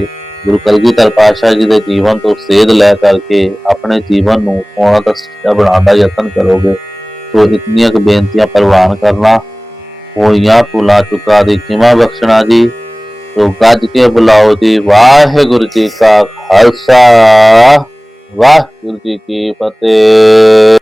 ਗੁਰੂ ਕਲਗੀਧਰ ਪਾਤਸ਼ਾਹ ਜੀ ਦੇ ਜੀਵਨ ਤੋਂ ਸੇਧ ਲੈ ਕਰਕੇ ਆਪਣੇ ਜੀਵਨ ਨੂੰ ਉਹਨਾਂ ਦਾ ਸੱਚਾ ਬਣਾਉਣ ਦਾ ਯਤਨ ਕਰੋਗੇ। ਸੋ ਇਤਨੀਆਂ ਕੁ ਬੇਨਤੀਆਂ ਪ੍ਰਵਾਨ ਕਰਨਾ। ਹੋਈਆਂ ਭੁਲਾ ਚੁੱਕਾ ਦੀ ਖਿਮਾ ਬਖਸ਼ਣਾ ਜੀ। ਸੋ ਗੱਜ ਕੇ ਬੁਲਾਓ ਜੀ, ਵਾਹਿਗੁਰੂ ਜੀ ਕਾ ਖਾਲਸਾ। ਵਾਹਿਗੁਰੂ ਜੀ ਕੀ ਫਤਿਹ।